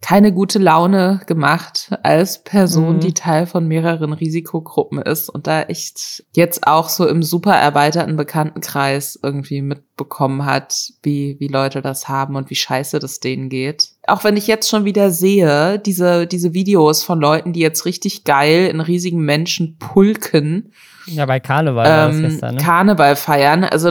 keine gute Laune gemacht als Person, mhm. die Teil von mehreren Risikogruppen ist und da echt jetzt auch so im super erweiterten Bekanntenkreis irgendwie mitbekommen hat, wie, wie Leute das haben und wie scheiße das denen geht. Auch wenn ich jetzt schon wieder sehe, diese, diese Videos von Leuten, die jetzt richtig geil in riesigen Menschenpulken ja, bei Karneval war ähm, das gestern, ne? Karneval feiern. Also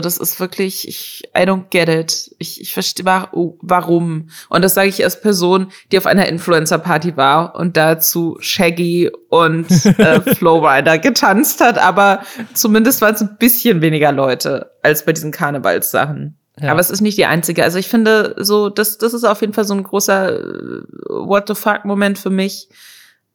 das ist wirklich, ich, I don't get it. Ich, ich verstehe warum. Und das sage ich als Person, die auf einer Influencer-Party war und dazu Shaggy und äh, Flowrider getanzt hat. Aber zumindest waren es ein bisschen weniger Leute als bei diesen Karnevalssachen. Ja. Aber es ist nicht die einzige. Also ich finde so, das, das ist auf jeden Fall so ein großer äh, What the fuck-Moment für mich.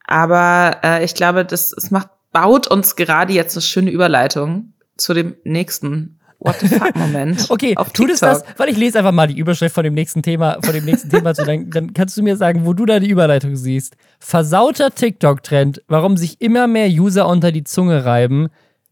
Aber äh, ich glaube, das, es macht baut uns gerade jetzt eine schöne Überleitung zu dem nächsten What the fuck Moment. okay, auf tut es das, weil ich lese einfach mal die Überschrift von dem nächsten Thema, von dem nächsten Thema zu, dann, dann kannst du mir sagen, wo du da die Überleitung siehst. Versauter TikTok-Trend, warum sich immer mehr User unter die Zunge reiben.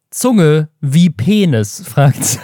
Zunge wie Penis, fragt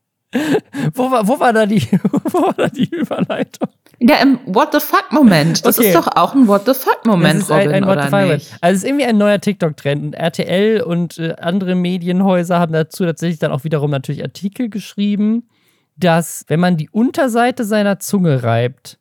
wo, war, wo, war da die, wo war da die Überleitung? Ja, im What the fuck-Moment. Das okay. ist doch auch ein What the fuck-Moment, Robin, ein, ein fuck nicht? Also es ist irgendwie ein neuer TikTok-Trend. RTL und äh, andere Medienhäuser haben dazu tatsächlich dann auch wiederum natürlich Artikel geschrieben, dass wenn man die Unterseite seiner Zunge reibt,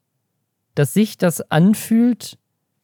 dass sich das anfühlt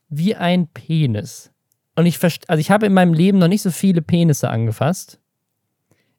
wie ein Penis. Und ich also ich habe in meinem Leben noch nicht so viele Penisse angefasst.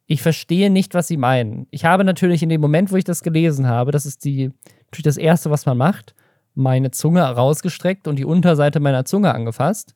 Ich verstehe nicht, was sie meinen. Ich habe natürlich in dem Moment, wo ich das gelesen habe, das ist die natürlich das Erste, was man macht, meine Zunge rausgestreckt und die Unterseite meiner Zunge angefasst.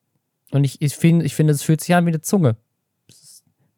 Und ich, ich finde, ich find, es fühlt sich an wie eine Zunge.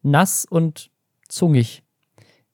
Nass und zungig.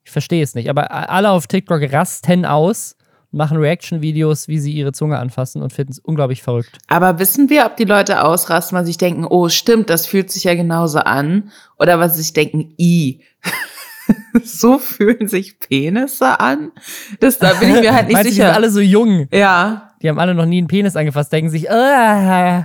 Ich verstehe es nicht. Aber alle auf TikTok rasten aus machen Reaction-Videos, wie sie ihre Zunge anfassen und finden es unglaublich verrückt. Aber wissen wir, ob die Leute ausrasten, weil sie sich denken, oh, stimmt, das fühlt sich ja genauso an? Oder was sie sich denken, i. so fühlen sich Penisse an? Das, da bin ich mir halt nicht Meinst sicher. Die sind alle so jung. Ja. Die haben alle noch nie einen Penis angefasst, denken sich, äh,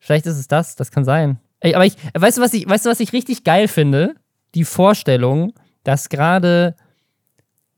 vielleicht ist es das, das kann sein. Ey, aber ich, weißt du, was ich, weißt du, was ich richtig geil finde? Die Vorstellung, dass gerade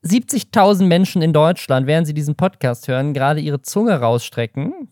70.000 Menschen in Deutschland, während sie diesen Podcast hören, gerade ihre Zunge rausstrecken,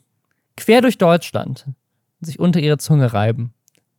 quer durch Deutschland, und sich unter ihre Zunge reiben.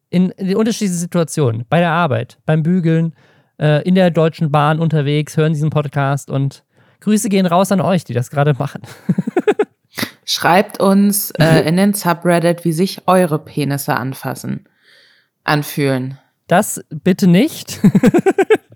In, in unterschiedlichen Situationen. Bei der Arbeit, beim Bügeln, äh, in der Deutschen Bahn unterwegs, hören diesen Podcast und Grüße gehen raus an euch, die das gerade machen. Schreibt uns äh, in den Subreddit, wie sich eure Penisse anfassen, anfühlen. Das bitte nicht.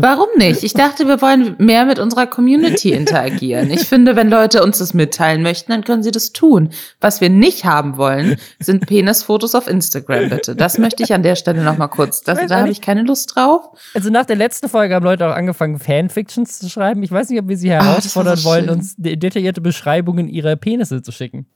Warum nicht? Ich dachte, wir wollen mehr mit unserer Community interagieren. Ich finde, wenn Leute uns das mitteilen möchten, dann können sie das tun. Was wir nicht haben wollen, sind Penisfotos auf Instagram, bitte. Das möchte ich an der Stelle nochmal kurz. Das, da habe ich keine Lust drauf. Also nach der letzten Folge haben Leute auch angefangen, Fanfictions zu schreiben. Ich weiß nicht, ob wir sie ah, herausfordern so wollen, uns detaillierte Beschreibungen ihrer Penisse zu schicken.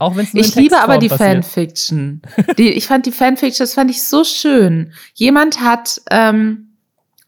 Auch wenn es Ich liebe aber die passiert. Fanfiction. Die, ich fand die Fanfiction, das fand ich so schön. Jemand hat ähm,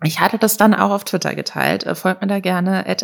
ich hatte das dann auch auf Twitter geteilt. Äh, folgt mir da gerne, at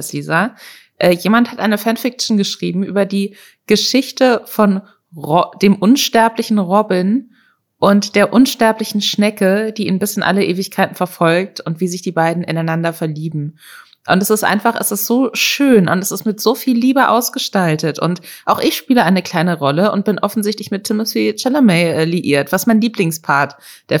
Lisa. Äh, jemand hat eine Fanfiction geschrieben über die Geschichte von Ro dem unsterblichen Robin und der unsterblichen Schnecke, die ihn bis in alle Ewigkeiten verfolgt und wie sich die beiden ineinander verlieben. Und es ist einfach, es ist so schön und es ist mit so viel Liebe ausgestaltet. Und auch ich spiele eine kleine Rolle und bin offensichtlich mit Timothy Chalamet äh, liiert, was mein Lieblingspart der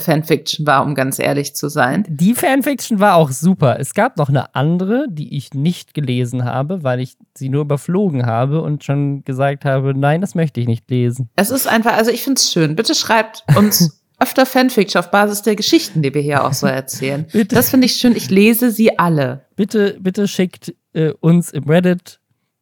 Fanfiction war, um ganz ehrlich zu sein. Die Fanfiction war auch super. Es gab noch eine andere, die ich nicht gelesen habe, weil ich sie nur überflogen habe und schon gesagt habe, nein, das möchte ich nicht lesen. Es ist einfach, also ich finde es schön. Bitte schreibt uns öfter Fanfiction auf Basis der Geschichten, die wir hier auch so erzählen. bitte. Das finde ich schön. Ich lese sie alle. Bitte, bitte schickt äh, uns im Reddit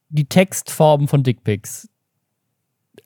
die Textformen von Dickpics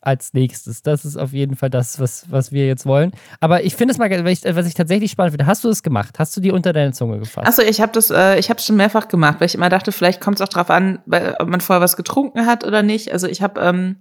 als nächstes. Das ist auf jeden Fall das, was, was wir jetzt wollen. Aber ich finde es mal, was ich tatsächlich spannend finde, hast du es gemacht? Hast du die unter deine Zunge gefasst? Achso, ich habe das, äh, ich habe schon mehrfach gemacht, weil ich immer dachte, vielleicht kommt es auch darauf an, ob man vorher was getrunken hat oder nicht. Also ich habe ähm,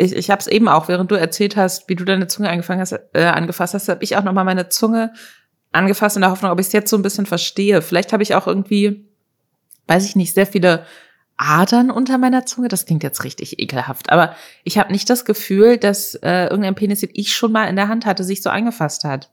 ich, ich habe es eben auch, während du erzählt hast, wie du deine Zunge angefangen hast, äh, angefasst hast, habe ich auch nochmal meine Zunge angefasst in der Hoffnung, ob ich es jetzt so ein bisschen verstehe. Vielleicht habe ich auch irgendwie, weiß ich nicht, sehr viele Adern unter meiner Zunge. Das klingt jetzt richtig ekelhaft, aber ich habe nicht das Gefühl, dass äh, irgendein Penis, den ich schon mal in der Hand hatte, sich so angefasst hat.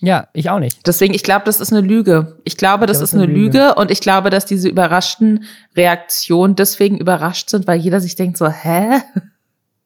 Ja, ich auch nicht. Deswegen, ich glaube, das ist eine Lüge. Ich glaube, das ich ist eine Lüge. Lüge und ich glaube, dass diese überraschten Reaktionen deswegen überrascht sind, weil jeder sich denkt so, hä?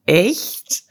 Echt?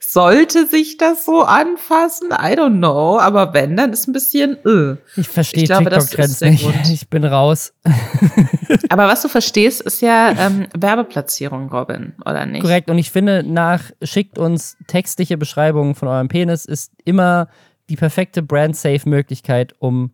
Sollte sich das so anfassen? I don't know. Aber wenn, dann ist ein bisschen, äh. Ich verstehe TikTok-Trends nicht. Gut. Ich bin raus. Aber was du verstehst, ist ja ähm, Werbeplatzierung, Robin, oder nicht? Korrekt. Und ich finde, nach schickt uns textliche Beschreibungen von eurem Penis ist immer die perfekte Brand-Safe-Möglichkeit, um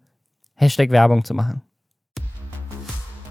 Hashtag Werbung zu machen.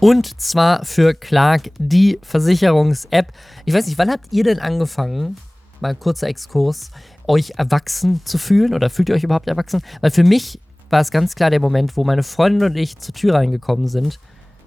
Und zwar für Clark, die Versicherungs-App. Ich weiß nicht, wann habt ihr denn angefangen, mal kurzer Exkurs, euch erwachsen zu fühlen? Oder fühlt ihr euch überhaupt erwachsen? Weil für mich war es ganz klar der Moment, wo meine Freundin und ich zur Tür reingekommen sind.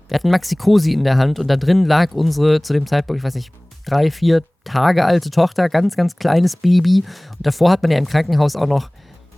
Wir hatten Maxi Cosi in der Hand und da drin lag unsere zu dem Zeitpunkt, ich weiß nicht, drei, vier Tage alte Tochter, ganz, ganz kleines Baby. Und davor hat man ja im Krankenhaus auch noch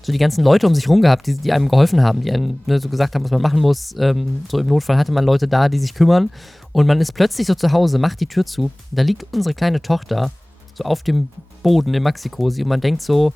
so die ganzen Leute um sich rum gehabt, die, die einem geholfen haben, die einem ne, so gesagt haben, was man machen muss. Ähm, so im Notfall hatte man Leute da, die sich kümmern. Und man ist plötzlich so zu Hause, macht die Tür zu. Da liegt unsere kleine Tochter so auf dem Boden im Maxikosi und man denkt so,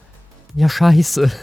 ja scheiße.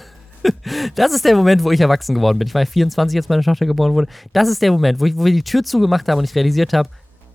Das ist der Moment, wo ich erwachsen geworden bin. Ich war 24, als meine Tochter geboren wurde. Das ist der Moment, wo, ich, wo wir die Tür zugemacht haben und ich realisiert habe,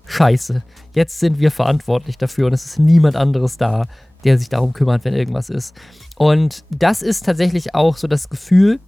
scheiße, jetzt sind wir verantwortlich dafür und es ist niemand anderes da, der sich darum kümmert, wenn irgendwas ist. Und das ist tatsächlich auch so das Gefühl,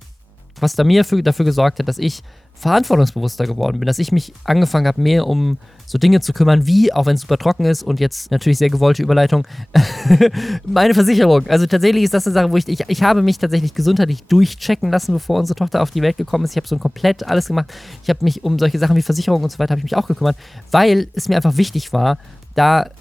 was da mir für, dafür gesorgt hat, dass ich verantwortungsbewusster geworden bin, dass ich mich angefangen habe, mehr um so Dinge zu kümmern, wie, auch wenn es super trocken ist und jetzt natürlich sehr gewollte Überleitung, meine Versicherung. Also tatsächlich ist das eine Sache, wo ich, ich, ich habe mich tatsächlich gesundheitlich durchchecken lassen, bevor unsere Tochter auf die Welt gekommen ist. Ich habe so ein komplett alles gemacht. Ich habe mich um solche Sachen wie Versicherung und so weiter, habe ich mich auch gekümmert, weil es mir einfach wichtig war, da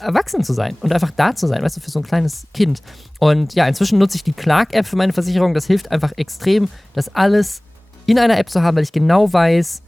erwachsen zu sein und einfach da zu sein, weißt du, für so ein kleines Kind. Und ja, inzwischen nutze ich die Clark-App für meine Versicherung. Das hilft einfach extrem, das alles in einer App zu haben, weil ich genau weiß,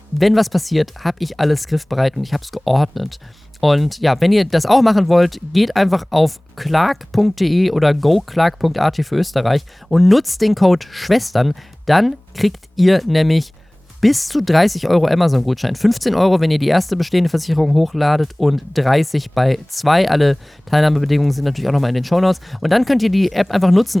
wenn was passiert, habe ich alles griffbereit und ich habe es geordnet. Und ja, wenn ihr das auch machen wollt, geht einfach auf clark.de oder goclark.at für Österreich und nutzt den Code Schwestern. Dann kriegt ihr nämlich bis zu 30 Euro Amazon-Gutschein. 15 Euro, wenn ihr die erste bestehende Versicherung hochladet und 30 bei zwei. Alle Teilnahmebedingungen sind natürlich auch nochmal in den Shownotes. Und dann könnt ihr die App einfach nutzen,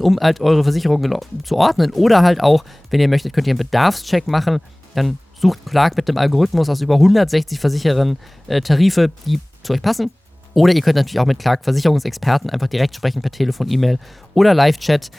um halt eure Versicherung zu ordnen. Oder halt auch, wenn ihr möchtet, könnt ihr einen Bedarfscheck machen. Dann sucht Clark mit dem Algorithmus aus über 160 Versicherern äh, Tarife, die zu euch passen. Oder ihr könnt natürlich auch mit Clark Versicherungsexperten einfach direkt sprechen per Telefon, E-Mail oder Live-Chat.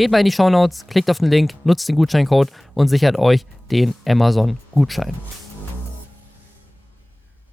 Geht mal in die Show Notes, klickt auf den Link, nutzt den Gutscheincode und sichert euch den Amazon-Gutschein.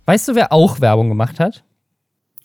Weißt du, wer auch Werbung gemacht hat?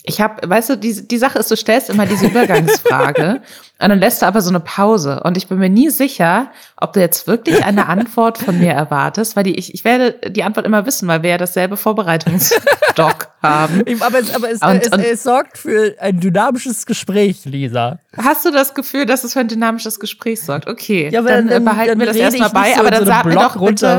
Ich habe, weißt du, die, die Sache ist, du stellst immer diese Übergangsfrage und dann lässt du aber so eine Pause. Und ich bin mir nie sicher, ob du jetzt wirklich eine Antwort von mir erwartest, weil die, ich, ich werde die Antwort immer wissen, weil wir ja dasselbe Vorbereitungsdoc haben. Aber, es, aber es, und, es, und, es, sorgt für ein dynamisches Gespräch, Lisa. Hast du das Gefühl, dass es für ein dynamisches Gespräch sorgt? Okay, ja, dann, dann behalten dann wir das erstmal bei, so aber dann so sag mir doch runter, bitte,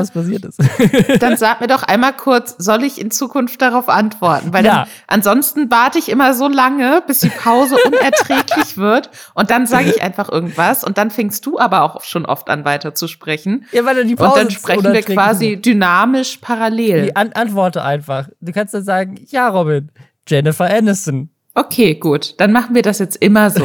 was passiert ist. dann sag mir doch einmal kurz, soll ich in Zukunft darauf antworten? Weil ja. dann, ansonsten warte ich immer so lange, bis die Pause unerträglich wird und dann sage ich einfach irgendwas und dann fängst du aber auch schon oft an weiter zu sprechen. Ja, weil dann die Pause Und dann sprechen wir quasi dynamisch parallel. Die an antworte einfach. Du kannst dann sagen, ja, Robin, Jennifer Aniston. Okay, gut. Dann machen wir das jetzt immer so.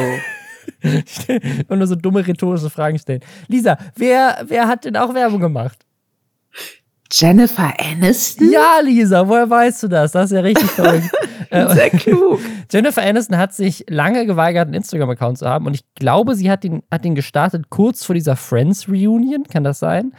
und nur so dumme rhetorische Fragen stellen. Lisa, wer, wer hat denn auch Werbung gemacht? Jennifer Aniston? Ja, Lisa, woher weißt du das? Das ist ja richtig toll. Äh, Sehr klug. Jennifer Aniston hat sich lange geweigert, einen Instagram-Account zu haben und ich glaube, sie hat den, hat den gestartet kurz vor dieser Friends-Reunion. Kann das sein?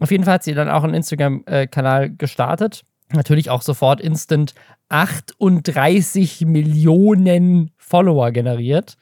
Auf jeden Fall hat sie dann auch einen Instagram-Kanal gestartet. Natürlich auch sofort instant 38 Millionen Follower generiert.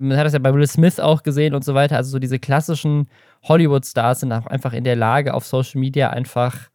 Man hat das ja bei Will Smith auch gesehen und so weiter. Also so diese klassischen Hollywood-Stars sind auch einfach in der Lage, auf Social Media einfach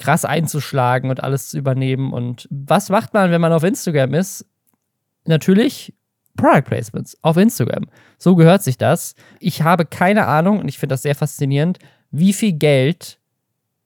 krass einzuschlagen und alles zu übernehmen. Und was macht man, wenn man auf Instagram ist? Natürlich Product Placements auf Instagram. So gehört sich das. Ich habe keine Ahnung und ich finde das sehr faszinierend, wie viel Geld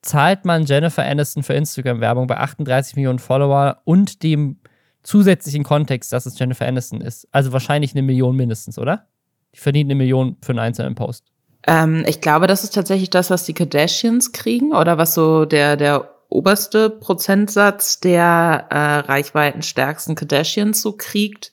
zahlt man Jennifer Aniston für Instagram-Werbung bei 38 Millionen Follower und dem zusätzlichen Kontext, dass es Jennifer Aniston ist. Also wahrscheinlich eine Million mindestens, oder? Die verdient eine Million für einen einzelnen Post. Ähm, ich glaube, das ist tatsächlich das, was die Kardashians kriegen oder was so der, der oberste Prozentsatz der äh, reichweitenstärksten Kardashians so kriegt.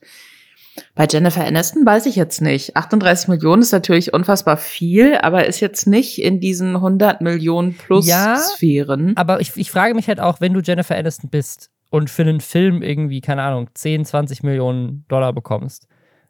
Bei Jennifer Aniston weiß ich jetzt nicht. 38 Millionen ist natürlich unfassbar viel, aber ist jetzt nicht in diesen 100 Millionen plus ja, Sphären. Aber ich, ich frage mich halt auch, wenn du Jennifer Aniston bist und für einen Film irgendwie, keine Ahnung, 10, 20 Millionen Dollar bekommst,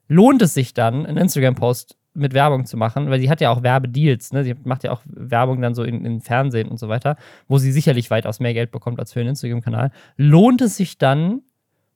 lohnt es sich dann, einen Instagram-Post mit Werbung zu machen, weil sie hat ja auch Werbedeals, ne? Sie macht ja auch Werbung dann so in, in Fernsehen und so weiter, wo sie sicherlich weitaus mehr Geld bekommt als für einen Instagram-Kanal. Lohnt es sich dann,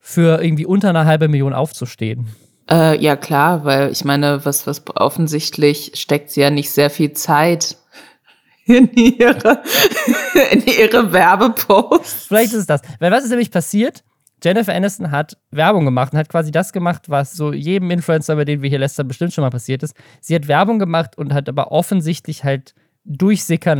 für irgendwie unter einer halben Million aufzustehen? Äh, ja, klar, weil ich meine, was, was offensichtlich steckt sie ja nicht sehr viel Zeit in ihre, in ihre Werbeposts. Vielleicht ist es das. Weil was ist nämlich passiert? Jennifer Aniston hat Werbung gemacht und hat quasi das gemacht, was so jedem Influencer, bei dem wir hier lästern, bestimmt schon mal passiert ist. Sie hat Werbung gemacht und hat aber offensichtlich halt durchsickern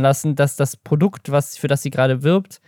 lassen, dass das Produkt, was, für das sie gerade wirbt,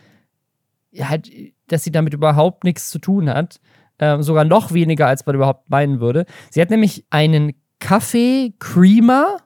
halt, dass sie damit überhaupt nichts zu tun hat. Äh, sogar noch weniger, als man überhaupt meinen würde. Sie hat nämlich einen Kaffee-Creamer,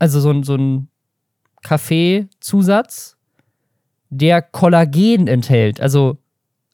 also so, so ein Kaffeezusatz, der Kollagen enthält. Also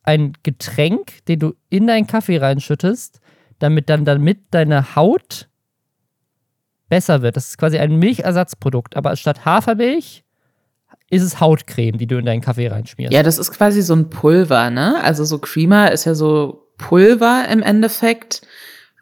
ein Getränk, den du in deinen Kaffee reinschüttest, damit dann damit deine Haut besser wird. Das ist quasi ein Milchersatzprodukt, aber statt Hafermilch ist es Hautcreme, die du in deinen Kaffee reinschmierst. Ja, das ist quasi so ein Pulver, ne? Also so Creamer ist ja so Pulver im Endeffekt,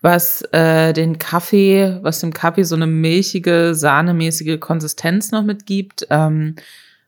was äh, den Kaffee, was dem Kaffee so eine milchige, sahnemäßige Konsistenz noch mitgibt, ähm,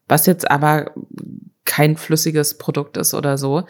was jetzt aber kein flüssiges Produkt ist oder so.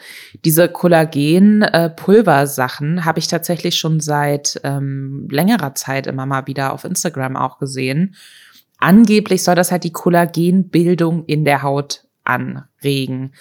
Diese Kollagen-Pulversachen äh, habe ich tatsächlich schon seit ähm, längerer Zeit immer mal wieder auf Instagram auch gesehen. Angeblich soll das halt die Kollagenbildung in der Haut anregen.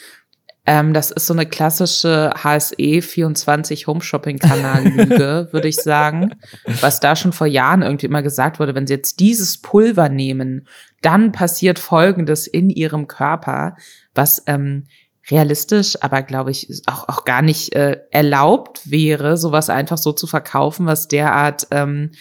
Ähm, das ist so eine klassische HSE 24 Home Shopping Kanal Lüge, würde ich sagen. Was da schon vor Jahren irgendwie immer gesagt wurde, wenn sie jetzt dieses Pulver nehmen, dann passiert Folgendes in ihrem Körper, was ähm, realistisch, aber glaube ich auch, auch gar nicht äh, erlaubt wäre, sowas einfach so zu verkaufen, was derart ähm,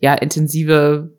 ja intensive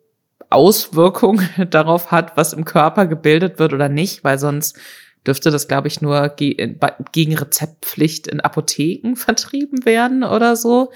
Auswirkung darauf hat, was im Körper gebildet wird oder nicht, weil sonst dürfte das, glaube ich, nur ge gegen Rezeptpflicht in Apotheken vertrieben werden oder so.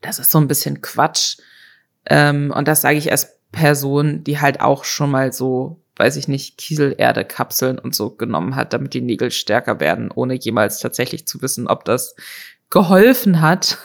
Das ist so ein bisschen Quatsch. Ähm, und das sage ich als Person, die halt auch schon mal so, weiß ich nicht, Kieselerde-Kapseln und so genommen hat, damit die Nägel stärker werden, ohne jemals tatsächlich zu wissen, ob das geholfen hat.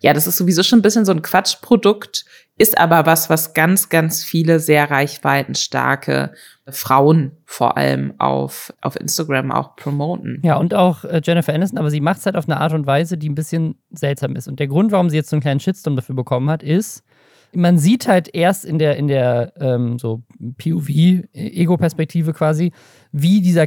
Ja, das ist sowieso schon ein bisschen so ein Quatschprodukt, ist aber was, was ganz, ganz viele sehr reichweitenstarke Frauen vor allem auf, auf Instagram auch promoten. Ja, und auch äh, Jennifer Aniston, aber sie macht es halt auf eine Art und Weise, die ein bisschen seltsam ist. Und der Grund, warum sie jetzt so einen kleinen Shitstorm dafür bekommen hat, ist, man sieht halt erst in der, in der ähm, so POV-Ego-Perspektive quasi, wie dieser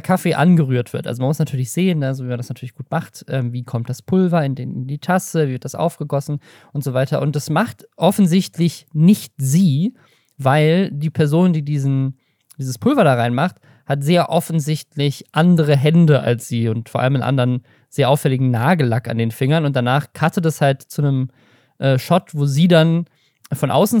Kaffee angerührt wird. Also man muss natürlich sehen, also wie man das natürlich gut macht, ähm, wie kommt das Pulver in, den, in die Tasse, wie wird das aufgegossen und so weiter. Und das macht offensichtlich nicht sie, weil die Person, die diesen, dieses Pulver da reinmacht, hat sehr offensichtlich andere Hände als sie und vor allem einen anderen sehr auffälligen Nagellack an den Fingern. Und danach cuttet es halt zu einem äh, Shot, wo sie dann von außen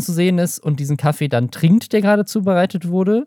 zu sehen ist und diesen Kaffee dann trinkt, der gerade zubereitet wurde.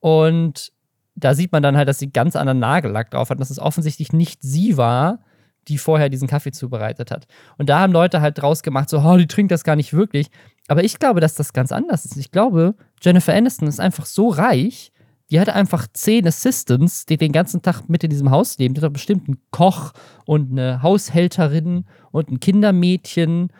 Und da sieht man dann halt, dass sie ganz anderen Nagellack drauf hat, dass es offensichtlich nicht sie war, die vorher diesen Kaffee zubereitet hat. Und da haben Leute halt draus gemacht, so, oh, die trinkt das gar nicht wirklich. Aber ich glaube, dass das ganz anders ist. Ich glaube, Jennifer Aniston ist einfach so reich, die hat einfach zehn Assistants, die den ganzen Tag mit in diesem Haus leben. Die hat bestimmt einen Koch und eine Haushälterin und ein Kindermädchen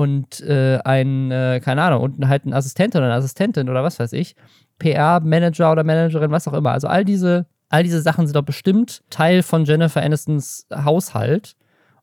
und äh, ein, äh, keine Ahnung, und halt ein Assistent oder eine Assistentin oder was weiß ich, PR-Manager oder Managerin, was auch immer. Also all diese, all diese Sachen sind doch bestimmt Teil von Jennifer Anistons Haushalt.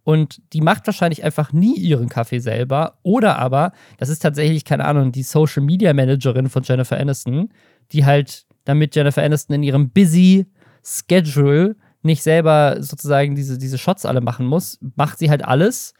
Und die macht wahrscheinlich einfach nie ihren Kaffee selber. Oder aber, das ist tatsächlich, keine Ahnung, die Social Media Managerin von Jennifer Aniston, die halt, damit Jennifer Aniston in ihrem busy Schedule nicht selber sozusagen diese, diese Shots alle machen muss, macht sie halt alles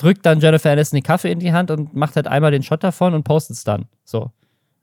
drückt dann Jennifer Aniston den Kaffee in die Hand und macht halt einmal den Shot davon und postet es dann. So.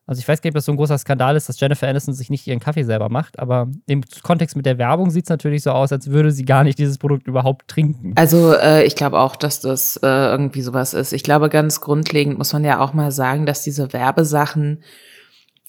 Also ich weiß gar nicht, ob das so ein großer Skandal ist, dass Jennifer Aniston sich nicht ihren Kaffee selber macht, aber im Kontext mit der Werbung sieht es natürlich so aus, als würde sie gar nicht dieses Produkt überhaupt trinken. Also äh, ich glaube auch, dass das äh, irgendwie sowas ist. Ich glaube, ganz grundlegend muss man ja auch mal sagen, dass diese Werbesachen,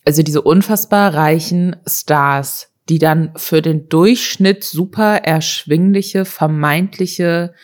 also diese unfassbar reichen Stars, die dann für den Durchschnitt super erschwingliche, vermeintliche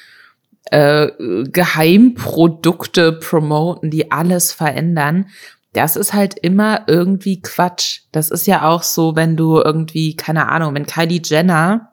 äh, Geheimprodukte promoten, die alles verändern das ist halt immer irgendwie Quatsch. Das ist ja auch so, wenn du irgendwie, keine Ahnung, wenn Kylie Jenner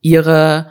ihre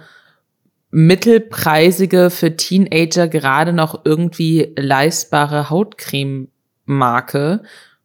mittelpreisige für Teenager gerade noch irgendwie leistbare Hautcreme-Marke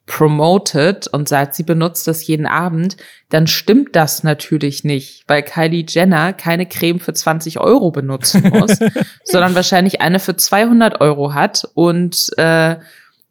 promotet und sagt, sie benutzt das jeden Abend, dann stimmt das natürlich nicht, weil Kylie Jenner keine Creme für 20 Euro benutzen muss, sondern wahrscheinlich eine für 200 Euro hat und äh,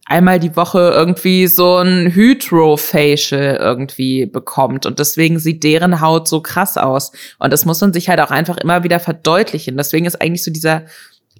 einmal die Woche irgendwie so ein Hydro-Facial irgendwie bekommt. Und deswegen sieht deren Haut so krass aus. Und das muss man sich halt auch einfach immer wieder verdeutlichen. Deswegen ist eigentlich so dieser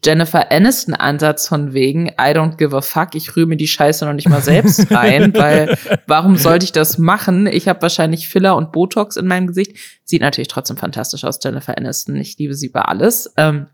Jennifer Aniston Ansatz von wegen, I don't give a fuck, ich rühre mir die Scheiße noch nicht mal selbst rein, weil warum sollte ich das machen? Ich habe wahrscheinlich Filler und Botox in meinem Gesicht. Sieht natürlich trotzdem fantastisch aus, Jennifer Aniston. Ich liebe sie über alles. Ähm,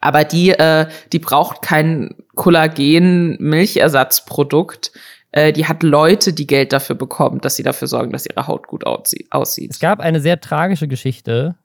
aber die, äh, die braucht kein Kollagen-Milchersatzprodukt. Äh, die hat Leute, die Geld dafür bekommen, dass sie dafür sorgen, dass ihre Haut gut aussieht. Es gab eine sehr tragische Geschichte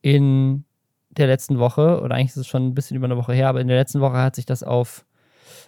in der letzten Woche, oder eigentlich ist es schon ein bisschen über eine Woche her, aber in der letzten Woche hat sich das auf,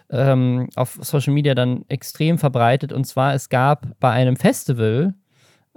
ähm, auf Social Media dann extrem verbreitet. Und zwar, es gab bei einem Festival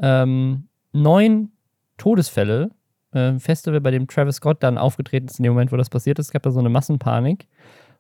ähm, neun Todesfälle äh, Festival, bei dem Travis Scott dann aufgetreten ist in dem Moment, wo das passiert ist. Es gab da so eine Massenpanik.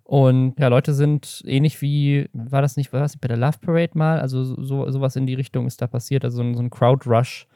Und ja, Leute sind ähnlich wie, war das nicht, war bei der Love Parade mal? Also so, sowas in die Richtung ist da passiert. Also so ein, so ein Crowd Rush,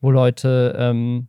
wo Leute ähm,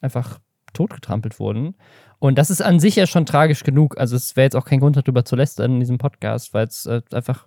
einfach totgetrampelt wurden. Und das ist an sich ja schon tragisch genug. Also es wäre jetzt auch kein Grund darüber zu lästern in diesem Podcast, weil es äh, einfach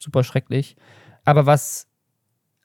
super schrecklich. Aber was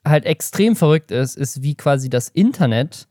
halt extrem verrückt ist, ist, wie quasi das Internet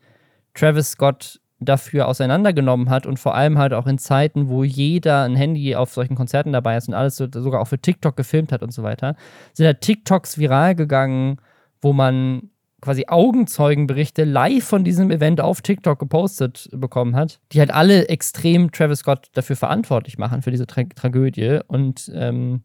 Travis Scott dafür auseinandergenommen hat und vor allem halt auch in Zeiten, wo jeder ein Handy auf solchen Konzerten dabei ist und alles sogar auch für TikTok gefilmt hat und so weiter, sind halt TikToks viral gegangen, wo man quasi Augenzeugenberichte live von diesem Event auf TikTok gepostet bekommen hat, die halt alle extrem Travis Scott dafür verantwortlich machen, für diese Tra Tragödie. Und ähm,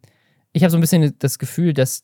ich habe so ein bisschen das Gefühl, dass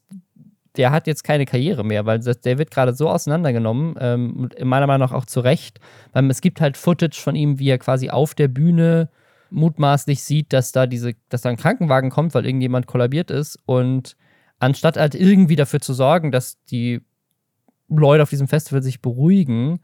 der hat jetzt keine Karriere mehr, weil der wird gerade so auseinandergenommen, ähm, meiner Meinung nach auch zu Recht, weil es gibt halt Footage von ihm, wie er quasi auf der Bühne mutmaßlich sieht, dass da diese, dass da ein Krankenwagen kommt, weil irgendjemand kollabiert ist und anstatt halt irgendwie dafür zu sorgen, dass die Leute auf diesem Festival sich beruhigen,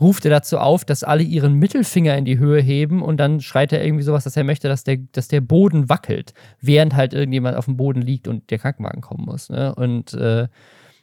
ruft er dazu auf, dass alle ihren Mittelfinger in die Höhe heben und dann schreit er irgendwie sowas, dass er möchte, dass der, dass der Boden wackelt, während halt irgendjemand auf dem Boden liegt und der Krankenwagen kommen muss. Ne? Und äh,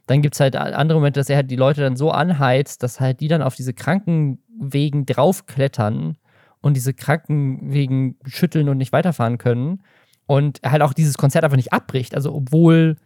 dann gibt es halt andere Momente, dass er halt die Leute dann so anheizt, dass halt die dann auf diese Krankenwegen draufklettern und diese Krankenwegen schütteln und nicht weiterfahren können. Und halt auch dieses Konzert einfach nicht abbricht. Also, obwohl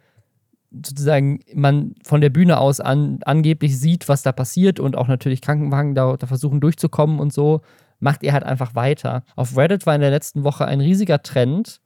sozusagen man von der Bühne aus an, angeblich sieht, was da passiert und auch natürlich Krankenwagen da, da versuchen durchzukommen und so, macht er halt einfach weiter. Auf Reddit war in der letzten Woche ein riesiger Trend,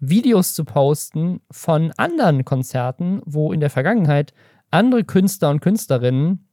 Videos zu posten von anderen Konzerten, wo in der Vergangenheit andere Künstler und Künstlerinnen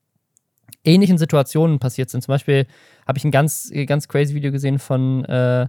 ähnlichen Situationen passiert sind. Zum Beispiel habe ich ein ganz, ganz crazy Video gesehen von äh,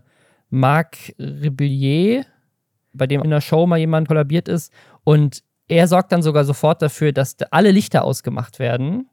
Marc Rebellier, bei dem in der Show mal jemand kollabiert ist und er sorgt dann sogar sofort dafür, dass alle Lichter ausgemacht werden.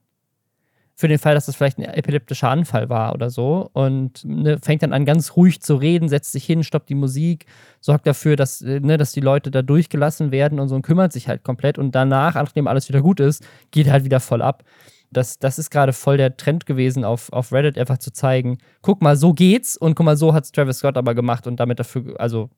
Für den Fall, dass das vielleicht ein epileptischer Anfall war oder so. Und ne, fängt dann an, ganz ruhig zu reden, setzt sich hin, stoppt die Musik, sorgt dafür, dass, ne, dass die Leute da durchgelassen werden und so und kümmert sich halt komplett. Und danach, nachdem alles wieder gut ist, geht halt wieder voll ab. Das, das ist gerade voll der Trend gewesen, auf, auf Reddit einfach zu zeigen, guck mal, so geht's und guck mal, so hat's Travis Scott aber gemacht und damit dafür, also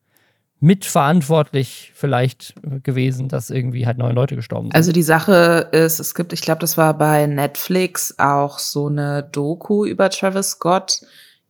mitverantwortlich vielleicht gewesen, dass irgendwie halt neun Leute gestorben sind. Also die Sache ist, es gibt, ich glaube, das war bei Netflix auch so eine Doku über Travis Scott,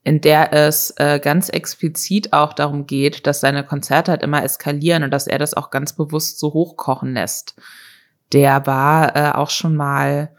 in der es äh, ganz explizit auch darum geht, dass seine Konzerte halt immer eskalieren und dass er das auch ganz bewusst so hochkochen lässt. Der war äh, auch schon mal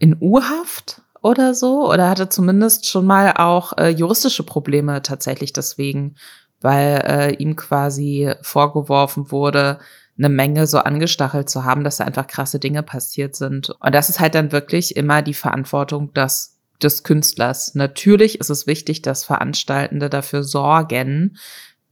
in U-Haft oder so oder hatte zumindest schon mal auch äh, juristische Probleme tatsächlich deswegen weil äh, ihm quasi vorgeworfen wurde, eine Menge so angestachelt zu haben, dass da einfach krasse Dinge passiert sind. Und das ist halt dann wirklich immer die Verantwortung des, des Künstlers. Natürlich ist es wichtig, dass Veranstaltende dafür sorgen,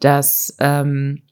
dass ähm,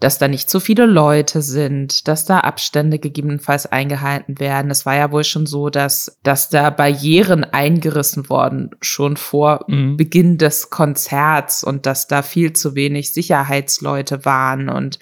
dass da nicht zu viele Leute sind, dass da Abstände gegebenenfalls eingehalten werden. Es war ja wohl schon so, dass, dass da Barrieren eingerissen worden, schon vor mhm. Beginn des Konzerts und dass da viel zu wenig Sicherheitsleute waren und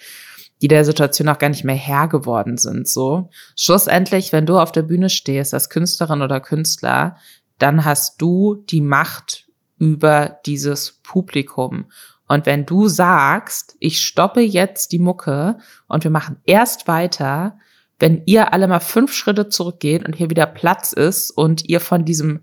die der Situation auch gar nicht mehr Herr geworden sind, so. Schlussendlich, wenn du auf der Bühne stehst als Künstlerin oder Künstler, dann hast du die Macht über dieses Publikum. Und wenn du sagst, ich stoppe jetzt die Mucke und wir machen erst weiter, wenn ihr alle mal fünf Schritte zurückgeht und hier wieder Platz ist und ihr von diesem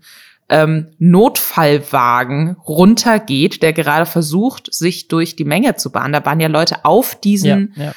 ähm, Notfallwagen runtergeht, der gerade versucht, sich durch die Menge zu bahnen. Da waren ja Leute auf diesen, ja, ja.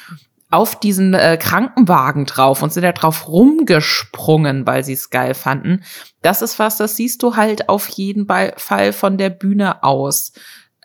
auf diesen äh, Krankenwagen drauf und sind da drauf rumgesprungen, weil sie es geil fanden. Das ist was, das siehst du halt auf jeden Fall von der Bühne aus.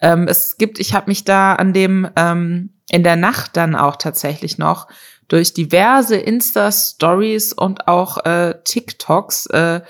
Ähm, es gibt, ich habe mich da an dem ähm, in der Nacht dann auch tatsächlich noch durch diverse Insta-Stories und auch äh, TikToks äh,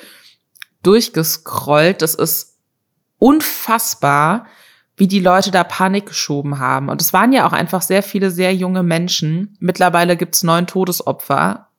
durchgescrollt. Das ist unfassbar, wie die Leute da Panik geschoben haben. Und es waren ja auch einfach sehr viele sehr junge Menschen. Mittlerweile gibt's neun Todesopfer.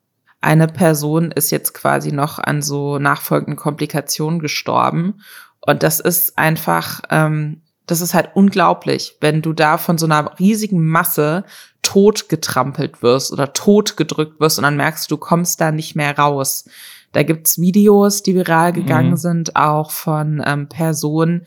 Eine Person ist jetzt quasi noch an so nachfolgenden Komplikationen gestorben. Und das ist einfach ähm, das ist halt unglaublich, wenn du da von so einer riesigen Masse tot getrampelt wirst oder tot gedrückt wirst und dann merkst du, du kommst da nicht mehr raus. Da gibt's Videos, die viral gegangen mhm. sind, auch von ähm, Personen,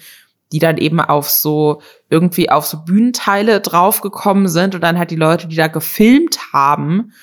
die dann eben auf so irgendwie auf so Bühnenteile draufgekommen sind und dann halt die Leute, die da gefilmt haben,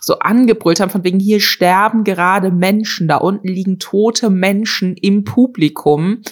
so angebrüllt haben von wegen hier sterben gerade Menschen, da unten liegen tote Menschen im Publikum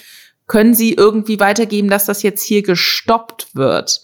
können sie irgendwie weitergeben, dass das jetzt hier gestoppt wird.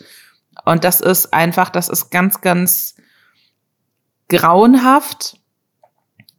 Und das ist einfach, das ist ganz, ganz grauenhaft.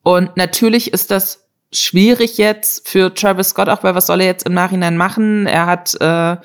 Und natürlich ist das schwierig jetzt für Travis Scott, auch weil was soll er jetzt im Nachhinein machen? Er hat äh,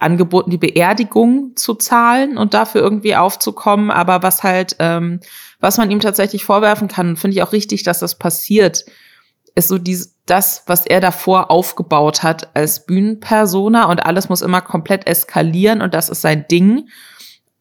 angeboten, die Beerdigung zu zahlen und dafür irgendwie aufzukommen. Aber was halt, ähm, was man ihm tatsächlich vorwerfen kann, finde ich auch richtig, dass das passiert, ist so dies, das, was er davor aufgebaut hat als Bühnenpersona und alles muss immer komplett eskalieren und das ist sein Ding.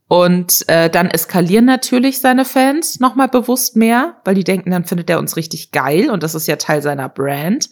Und äh, dann eskalieren natürlich seine Fans nochmal bewusst mehr, weil die denken, dann findet er uns richtig geil und das ist ja Teil seiner Brand.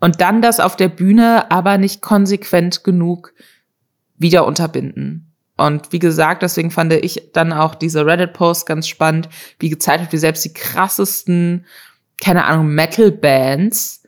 Und dann das auf der Bühne aber nicht konsequent genug wieder unterbinden. Und wie gesagt, deswegen fand ich dann auch diese Reddit-Post ganz spannend, wie gezeigt wird, wie selbst die krassesten keine Ahnung, Metal-Bands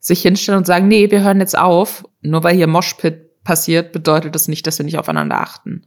sich hinstellen und sagen, nee, wir hören jetzt auf. Nur weil hier Moshpit passiert, bedeutet das nicht, dass wir nicht aufeinander achten.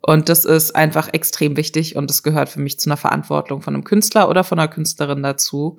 Und das ist einfach extrem wichtig und das gehört für mich zu einer Verantwortung von einem Künstler oder von einer Künstlerin dazu.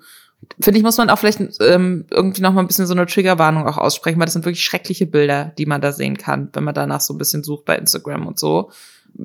Finde ich, muss man auch vielleicht ähm, irgendwie noch mal ein bisschen so eine Triggerwarnung auch aussprechen, weil das sind wirklich schreckliche Bilder, die man da sehen kann, wenn man danach so ein bisschen sucht bei Instagram und so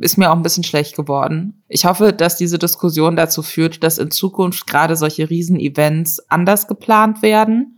ist mir auch ein bisschen schlecht geworden. Ich hoffe, dass diese Diskussion dazu führt, dass in Zukunft gerade solche Riesenevents anders geplant werden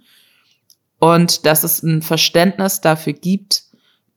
und dass es ein Verständnis dafür gibt,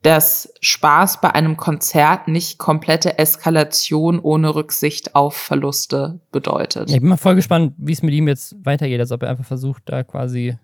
dass Spaß bei einem Konzert nicht komplette Eskalation ohne Rücksicht auf Verluste bedeutet. Ich bin mal voll gespannt, wie es mit ihm jetzt weitergeht, als ob er einfach versucht, da quasi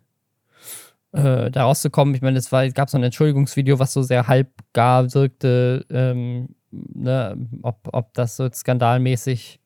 äh, da rauszukommen. Ich meine, es gab so ein Entschuldigungsvideo, was so sehr halbgar wirkte. Ähm, ne, ob, ob das so skandalmäßig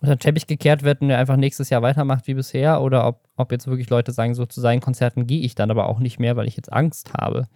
unter den Teppich gekehrt wird und er einfach nächstes Jahr weitermacht wie bisher oder ob, ob jetzt wirklich Leute sagen, so zu seinen Konzerten gehe ich dann aber auch nicht mehr, weil ich jetzt Angst habe.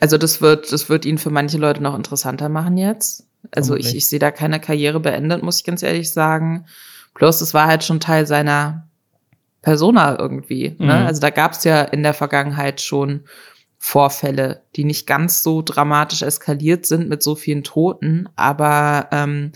Also das wird, das wird ihn für manche Leute noch interessanter machen jetzt. Also ich, ich sehe da keine Karriere beendet, muss ich ganz ehrlich sagen. Plus, es war halt schon Teil seiner Persona irgendwie. Ne? Mhm. Also da gab es ja in der Vergangenheit schon Vorfälle, die nicht ganz so dramatisch eskaliert sind mit so vielen Toten, aber ähm,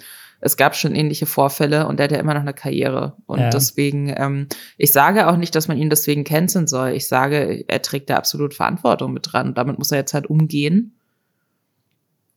es gab schon ähnliche Vorfälle und er hat ja immer noch eine Karriere. Und ja. deswegen, ähm, ich sage auch nicht, dass man ihn deswegen canceln soll. Ich sage, er trägt da absolut Verantwortung mit dran. Und damit muss er jetzt halt umgehen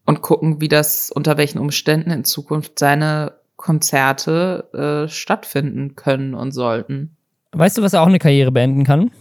und gucken, wie das, unter welchen Umständen in Zukunft seine Konzerte äh, stattfinden können und sollten. Weißt du, was er auch eine Karriere beenden kann?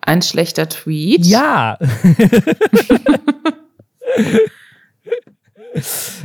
Ein schlechter Tweet? Ja.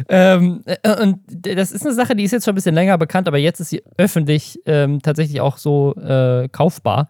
ähm, äh, und das ist eine Sache, die ist jetzt schon ein bisschen länger bekannt, aber jetzt ist sie öffentlich ähm, tatsächlich auch so äh, kaufbar.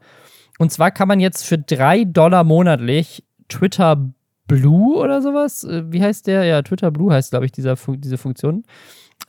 Und zwar kann man jetzt für drei Dollar monatlich Twitter Blue oder sowas, äh, wie heißt der? Ja, Twitter Blue heißt, glaube ich, dieser, diese Funktion.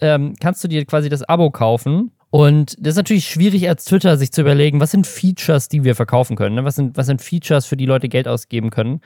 Ähm, kannst du dir quasi das Abo kaufen. Und das ist natürlich schwierig als Twitter sich zu überlegen, was sind Features, die wir verkaufen können? Ne? Was, sind, was sind Features, für die Leute Geld ausgeben können?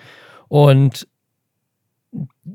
Und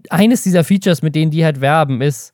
eines dieser Features, mit denen die halt werben, ist,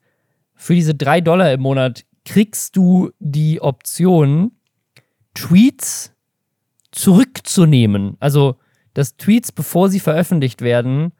für diese drei Dollar im Monat kriegst du die Option, Tweets zurückzunehmen. Also, dass Tweets, bevor sie veröffentlicht werden,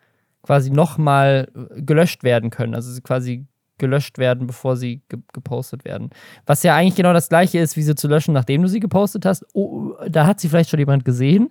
quasi nochmal gelöscht werden können. Also quasi gelöscht werden, bevor sie ge gepostet werden. Was ja eigentlich genau das gleiche ist, wie sie zu löschen, nachdem du sie gepostet hast. Oh, da hat sie vielleicht schon jemand gesehen.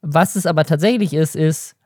Was es aber tatsächlich ist, ist,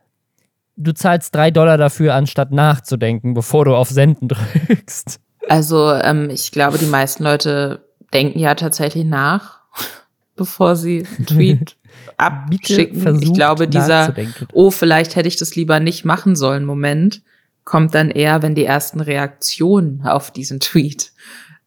du zahlst drei Dollar dafür, anstatt nachzudenken, bevor du auf Senden drückst. Also ähm, ich glaube, die meisten Leute denken ja tatsächlich nach, bevor sie einen Tweet abschicken. Ich glaube, dieser, oh, vielleicht hätte ich das lieber nicht machen sollen, Moment, kommt dann eher, wenn die ersten Reaktionen auf diesen Tweet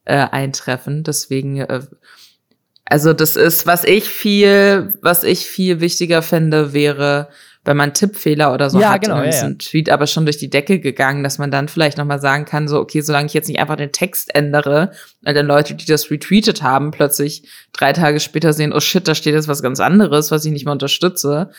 äh, eintreffen. Deswegen, äh, also das ist, was ich viel, was ich viel wichtiger finde, wäre, wenn man Tippfehler oder so ja, hat, genau, dann ist ja, ein Tweet aber schon durch die Decke gegangen, dass man dann vielleicht nochmal sagen kann, so, okay, solange ich jetzt nicht einfach den Text ändere, weil dann Leute, die das retweetet haben, plötzlich drei Tage später sehen, oh shit, da steht jetzt was ganz anderes, was ich nicht mehr unterstütze,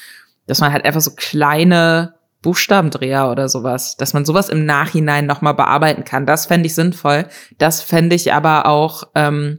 dass man halt einfach so kleine Buchstabendreher oder sowas, dass man sowas im Nachhinein nochmal bearbeiten kann. Das fände ich sinnvoll. Das fände ich aber auch ähm,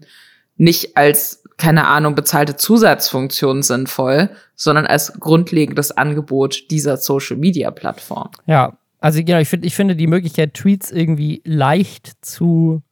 nicht als keine Ahnung, bezahlte Zusatzfunktion sinnvoll, sondern als grundlegendes Angebot dieser Social-Media-Plattform. Ja, also genau, ich, find, ich finde die Möglichkeit, Tweets irgendwie leicht zu,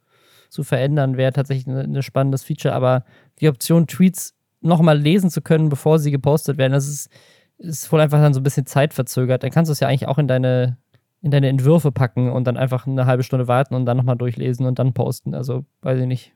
zu verändern, wäre tatsächlich ein ne spannendes Feature, aber die Option, Tweets nochmal lesen zu können, bevor sie gepostet werden, das ist, ist wohl einfach dann so ein bisschen zeitverzögert. Dann kannst du es ja eigentlich auch in deine, in deine Entwürfe packen und dann einfach eine halbe Stunde warten und dann nochmal durchlesen und dann posten. Also, weiß ich nicht.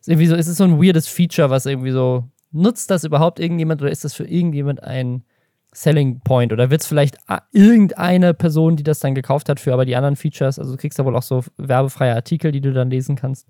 Ist irgendwie so, ist es so ein weirdes Feature, was irgendwie so, nutzt das überhaupt irgendjemand oder ist das für irgendjemand ein Selling Point? Oder wird es vielleicht irgendeine Person, die das dann gekauft hat, für aber die anderen Features, also du kriegst da wohl auch so werbefreie Artikel, die du dann lesen kannst,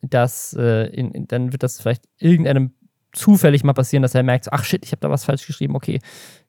dass äh, in, in, dann wird das vielleicht irgendeinem zufällig mal passieren, dass er merkt, ach shit, ich habe da was falsch geschrieben, okay,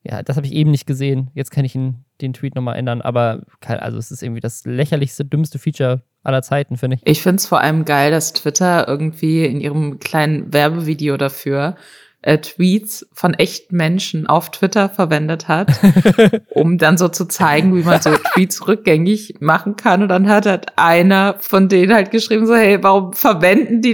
ja, das habe ich eben nicht gesehen, jetzt kann ich ihn, den Tweet nochmal ändern, aber also es ist irgendwie das lächerlichste, dümmste Feature aller Zeiten, finde ich. Ich finde es vor allem geil, dass Twitter irgendwie in ihrem kleinen Werbevideo dafür äh, Tweets von echten Menschen auf Twitter verwendet hat, um dann so zu zeigen, wie man so Tweets rückgängig machen kann. Und dann hat halt einer von denen halt geschrieben, so, hey, warum verwenden die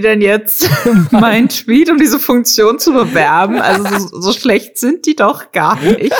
denn jetzt meinen Tweet, um diese Funktion zu bewerben? Also so, so schlecht sind die doch gar nicht.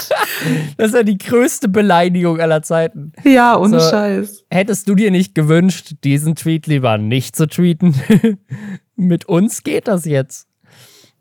Das ist ja die größte Beleidigung aller Zeiten. Ja, ohne so, Scheiß. Hättest du dir nicht gewünscht, diesen Tweet lieber nicht zu tweeten? Mit uns geht das jetzt.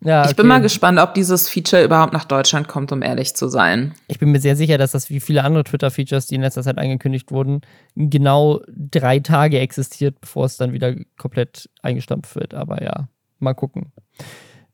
Ja, okay. Ich bin mal gespannt, ob dieses Feature überhaupt nach Deutschland kommt, um ehrlich zu sein. Ich bin mir sehr sicher, dass das wie viele andere Twitter-Features, die in letzter Zeit angekündigt wurden, genau drei Tage existiert, bevor es dann wieder komplett eingestampft wird. Aber ja, mal gucken.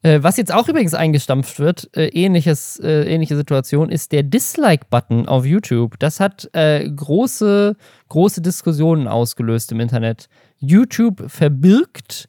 Äh, was jetzt auch übrigens eingestampft wird, äh, ähnliches, äh, ähnliche Situation, ist der Dislike-Button auf YouTube. Das hat äh, große, große Diskussionen ausgelöst im Internet. YouTube verbirgt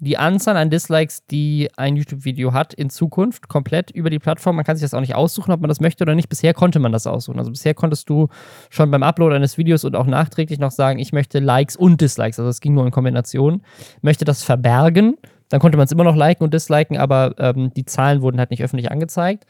die Anzahl an Dislikes, die ein YouTube-Video hat, in Zukunft komplett über die Plattform. Man kann sich das auch nicht aussuchen, ob man das möchte oder nicht. Bisher konnte man das aussuchen. Also bisher konntest du schon beim Upload eines Videos und auch nachträglich noch sagen, ich möchte Likes und Dislikes. Also es ging nur in Kombination. Möchte das verbergen. Dann konnte man es immer noch liken und disliken, aber ähm, die Zahlen wurden halt nicht öffentlich angezeigt.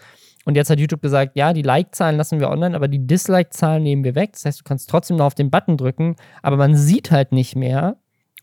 Und jetzt hat YouTube gesagt, ja, die Like-Zahlen lassen wir online, aber die Dislike-Zahlen nehmen wir weg. Das heißt, du kannst trotzdem noch auf den Button drücken, aber man sieht halt nicht mehr,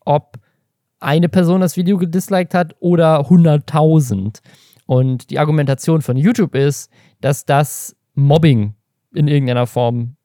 ob eine Person das Video gedisliked hat oder 100.000. Und die Argumentation von YouTube ist, dass das Mobbing in irgendeiner Form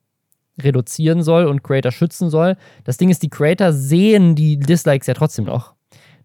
reduzieren soll und Creator schützen soll. Das Ding ist, die Creator sehen die Dislikes ja trotzdem noch.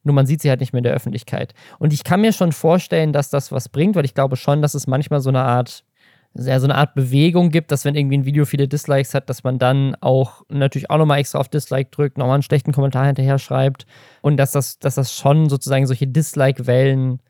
Nur man sieht sie halt nicht mehr in der Öffentlichkeit. Und ich kann mir schon vorstellen, dass das was bringt, weil ich glaube schon, dass es manchmal so eine Art ja, so eine Art Bewegung gibt, dass wenn irgendwie ein Video viele Dislikes hat, dass man dann auch natürlich auch nochmal extra auf Dislike drückt, nochmal einen schlechten Kommentar hinterher schreibt und dass das, dass das schon sozusagen solche Dislike-Wellen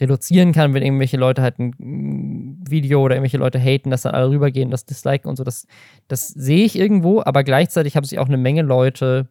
reduzieren kann, wenn irgendwelche Leute halt ein Video oder irgendwelche Leute haten, dass dann alle rübergehen, das disliken und so. Das, das sehe ich irgendwo, aber gleichzeitig haben sich auch eine Menge Leute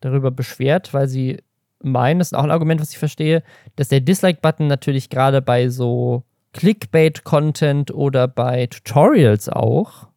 darüber beschwert, weil sie meinen, das ist auch ein Argument, was ich verstehe, dass der Dislike-Button natürlich gerade bei so Clickbait-Content oder bei Tutorials auch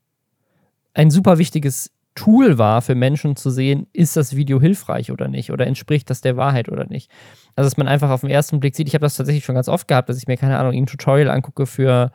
ein super wichtiges Tool war für Menschen zu sehen, ist das Video hilfreich oder nicht oder entspricht das der Wahrheit oder nicht. Also dass man einfach auf den ersten Blick sieht, ich habe das tatsächlich schon ganz oft gehabt, dass ich mir keine Ahnung, ein Tutorial angucke für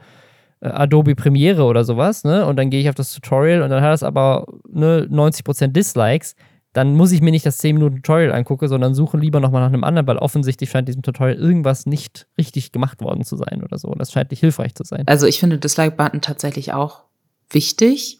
äh, Adobe Premiere oder sowas, ne? Und dann gehe ich auf das Tutorial und dann hat es aber ne, 90% Dislikes. Dann muss ich mir nicht das 10 Minuten Tutorial angucken, sondern suche lieber nochmal nach einem anderen, weil offensichtlich scheint diesem Tutorial irgendwas nicht richtig gemacht worden zu sein oder so. Und das scheint nicht hilfreich zu sein. Also ich finde Dislike-Button tatsächlich auch wichtig.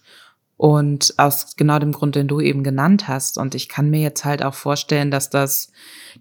Und aus genau dem Grund, den du eben genannt hast. Und ich kann mir jetzt halt auch vorstellen, dass das,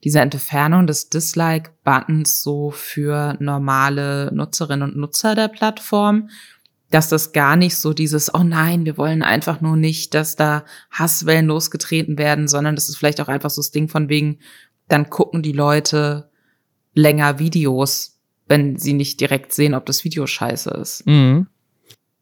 diese Entfernung des Dislike-Buttons so für normale Nutzerinnen und Nutzer der Plattform, dass das gar nicht so dieses, oh nein, wir wollen einfach nur nicht, dass da Hasswellen losgetreten werden, sondern das ist vielleicht auch einfach so das Ding von wegen, dann gucken die Leute länger Videos, wenn sie nicht direkt sehen, ob das Video scheiße ist. Mhm.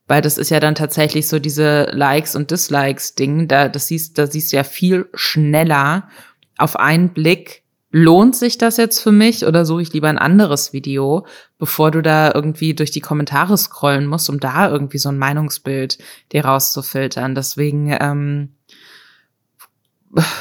Weil das ist ja dann tatsächlich so diese Likes und Dislikes Ding. Da, das siehst, da siehst du ja viel schneller auf einen Blick. Lohnt sich das jetzt für mich oder suche ich lieber ein anderes Video, bevor du da irgendwie durch die Kommentare scrollen musst, um da irgendwie so ein Meinungsbild dir rauszufiltern. Deswegen, ähm,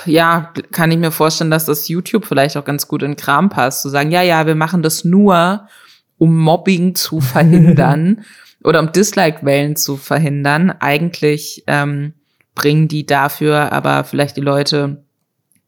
ja, kann ich mir vorstellen, dass das YouTube vielleicht auch ganz gut in Kram passt, zu sagen, ja, ja, wir machen das nur, um Mobbing zu verhindern. oder um Dislike-Wellen zu verhindern. Eigentlich ähm, bringen die dafür aber vielleicht die Leute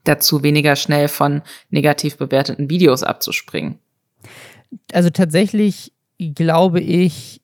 dazu, weniger schnell von negativ bewerteten Videos abzuspringen. Also tatsächlich glaube ich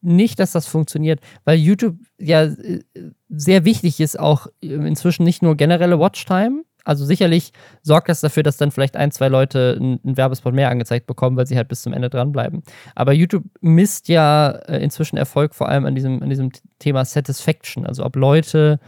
nicht, dass das funktioniert, weil YouTube ja äh, sehr wichtig ist, auch inzwischen nicht nur generelle Watchtime, also sicherlich sorgt das dafür, dass dann vielleicht ein, zwei Leute einen Werbespot mehr angezeigt bekommen, weil sie halt bis zum Ende dranbleiben. Aber YouTube misst ja äh, inzwischen Erfolg vor allem an diesem, an diesem Thema Satisfaction. Also ob Leute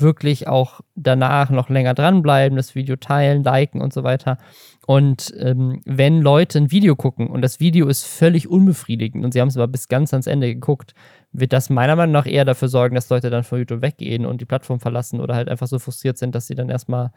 wirklich auch danach noch länger dranbleiben, das Video teilen, liken und so weiter. Und ähm, wenn Leute ein Video gucken und das Video ist völlig unbefriedigend und sie haben es aber bis ganz ans Ende geguckt, wird das meiner Meinung nach eher dafür sorgen, dass Leute dann von YouTube weggehen und die Plattform verlassen oder halt einfach so frustriert sind, dass sie dann erstmal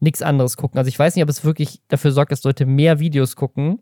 nichts anderes gucken. Also ich weiß nicht, ob es wirklich dafür sorgt, dass Leute mehr Videos gucken,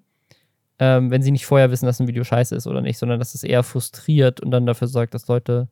ähm, wenn sie nicht vorher wissen, dass ein Video scheiße ist oder nicht, sondern dass es eher frustriert und dann dafür sorgt, dass Leute.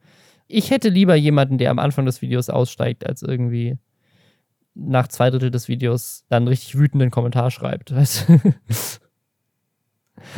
Ich hätte lieber jemanden, der am Anfang des Videos aussteigt, als irgendwie nach zwei Drittel des Videos dann richtig wütenden Kommentar schreibt. Weißt? Weil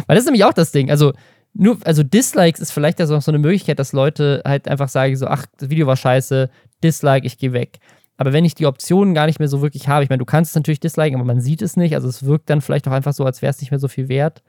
das ist nämlich auch das Ding. Also, nur, also Dislikes ist vielleicht auch so eine Möglichkeit, dass Leute halt einfach sagen, so, ach, das Video war scheiße, Dislike, ich gehe weg. Aber wenn ich die Optionen gar nicht mehr so wirklich habe, ich meine, du kannst es natürlich disliken, aber man sieht es nicht. Also es wirkt dann vielleicht auch einfach so, als wäre es nicht mehr so viel wert,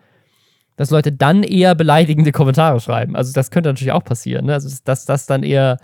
dass Leute dann eher beleidigende Kommentare schreiben. Also das könnte natürlich auch passieren. Ne? Also dass das dann eher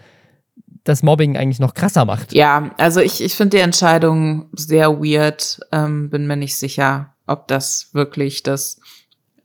das Mobbing eigentlich noch krasser macht. Ja, also ich, ich finde die Entscheidung sehr weird. Ähm, bin mir nicht sicher, ob das wirklich das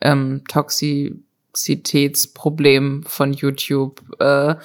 ähm, Toxizitätsproblem von YouTube äh,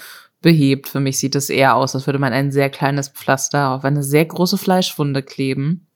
behebt. Für mich sieht es eher aus, als würde man ein sehr kleines Pflaster auf eine sehr große Fleischwunde kleben.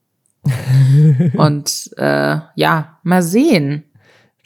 Und äh, ja, mal sehen.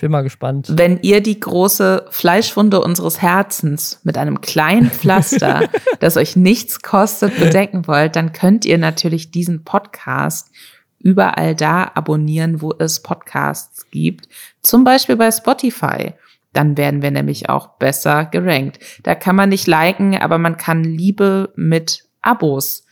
Bin mal gespannt. Wenn ihr die große Fleischwunde unseres Herzens mit einem kleinen Pflaster, das euch nichts kostet, bedecken wollt, dann könnt ihr natürlich diesen Podcast überall da abonnieren, wo es Podcasts gibt. Zum Beispiel bei Spotify. Dann werden wir nämlich auch besser gerankt. Da kann man nicht liken, aber man kann Liebe mit Abos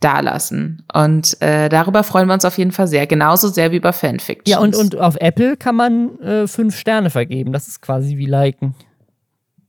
dalassen. Und äh, darüber freuen wir uns auf jeden Fall sehr. Genauso sehr wie bei Fanfiction. Ja, und, und auf Apple kann man äh, fünf Sterne vergeben. Das ist quasi wie liken.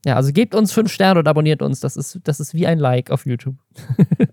Ja, also gebt uns fünf Sterne und abonniert uns. Das ist, das ist wie ein Like auf YouTube.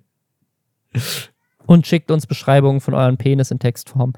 und schickt uns Beschreibungen von euren Penis in Textform.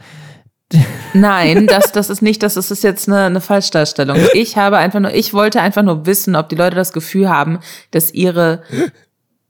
Nein, das, das ist nicht, das ist jetzt eine, eine Falschdarstellung. Ich habe einfach nur, ich wollte einfach nur wissen, ob die Leute das Gefühl haben, dass ihre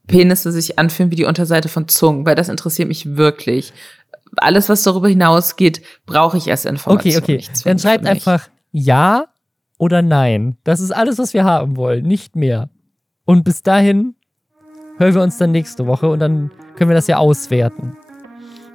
Penisse sich anfühlen wie die Unterseite von Zungen, weil das interessiert mich wirklich. Alles, was darüber hinausgeht, brauche ich erst Informationen. Okay, okay. Dann schreibt einfach ja oder nein. Das ist alles, was wir haben wollen, nicht mehr. Und bis dahin hören wir uns dann nächste Woche und dann können wir das ja auswerten.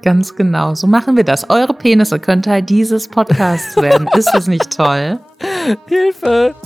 Ganz genau, so machen wir das. Eure Penisse können Teil dieses Podcasts werden. Ist das nicht toll? Hilfe!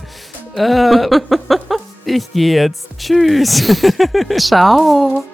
Äh, ich gehe jetzt. Tschüss. Ciao.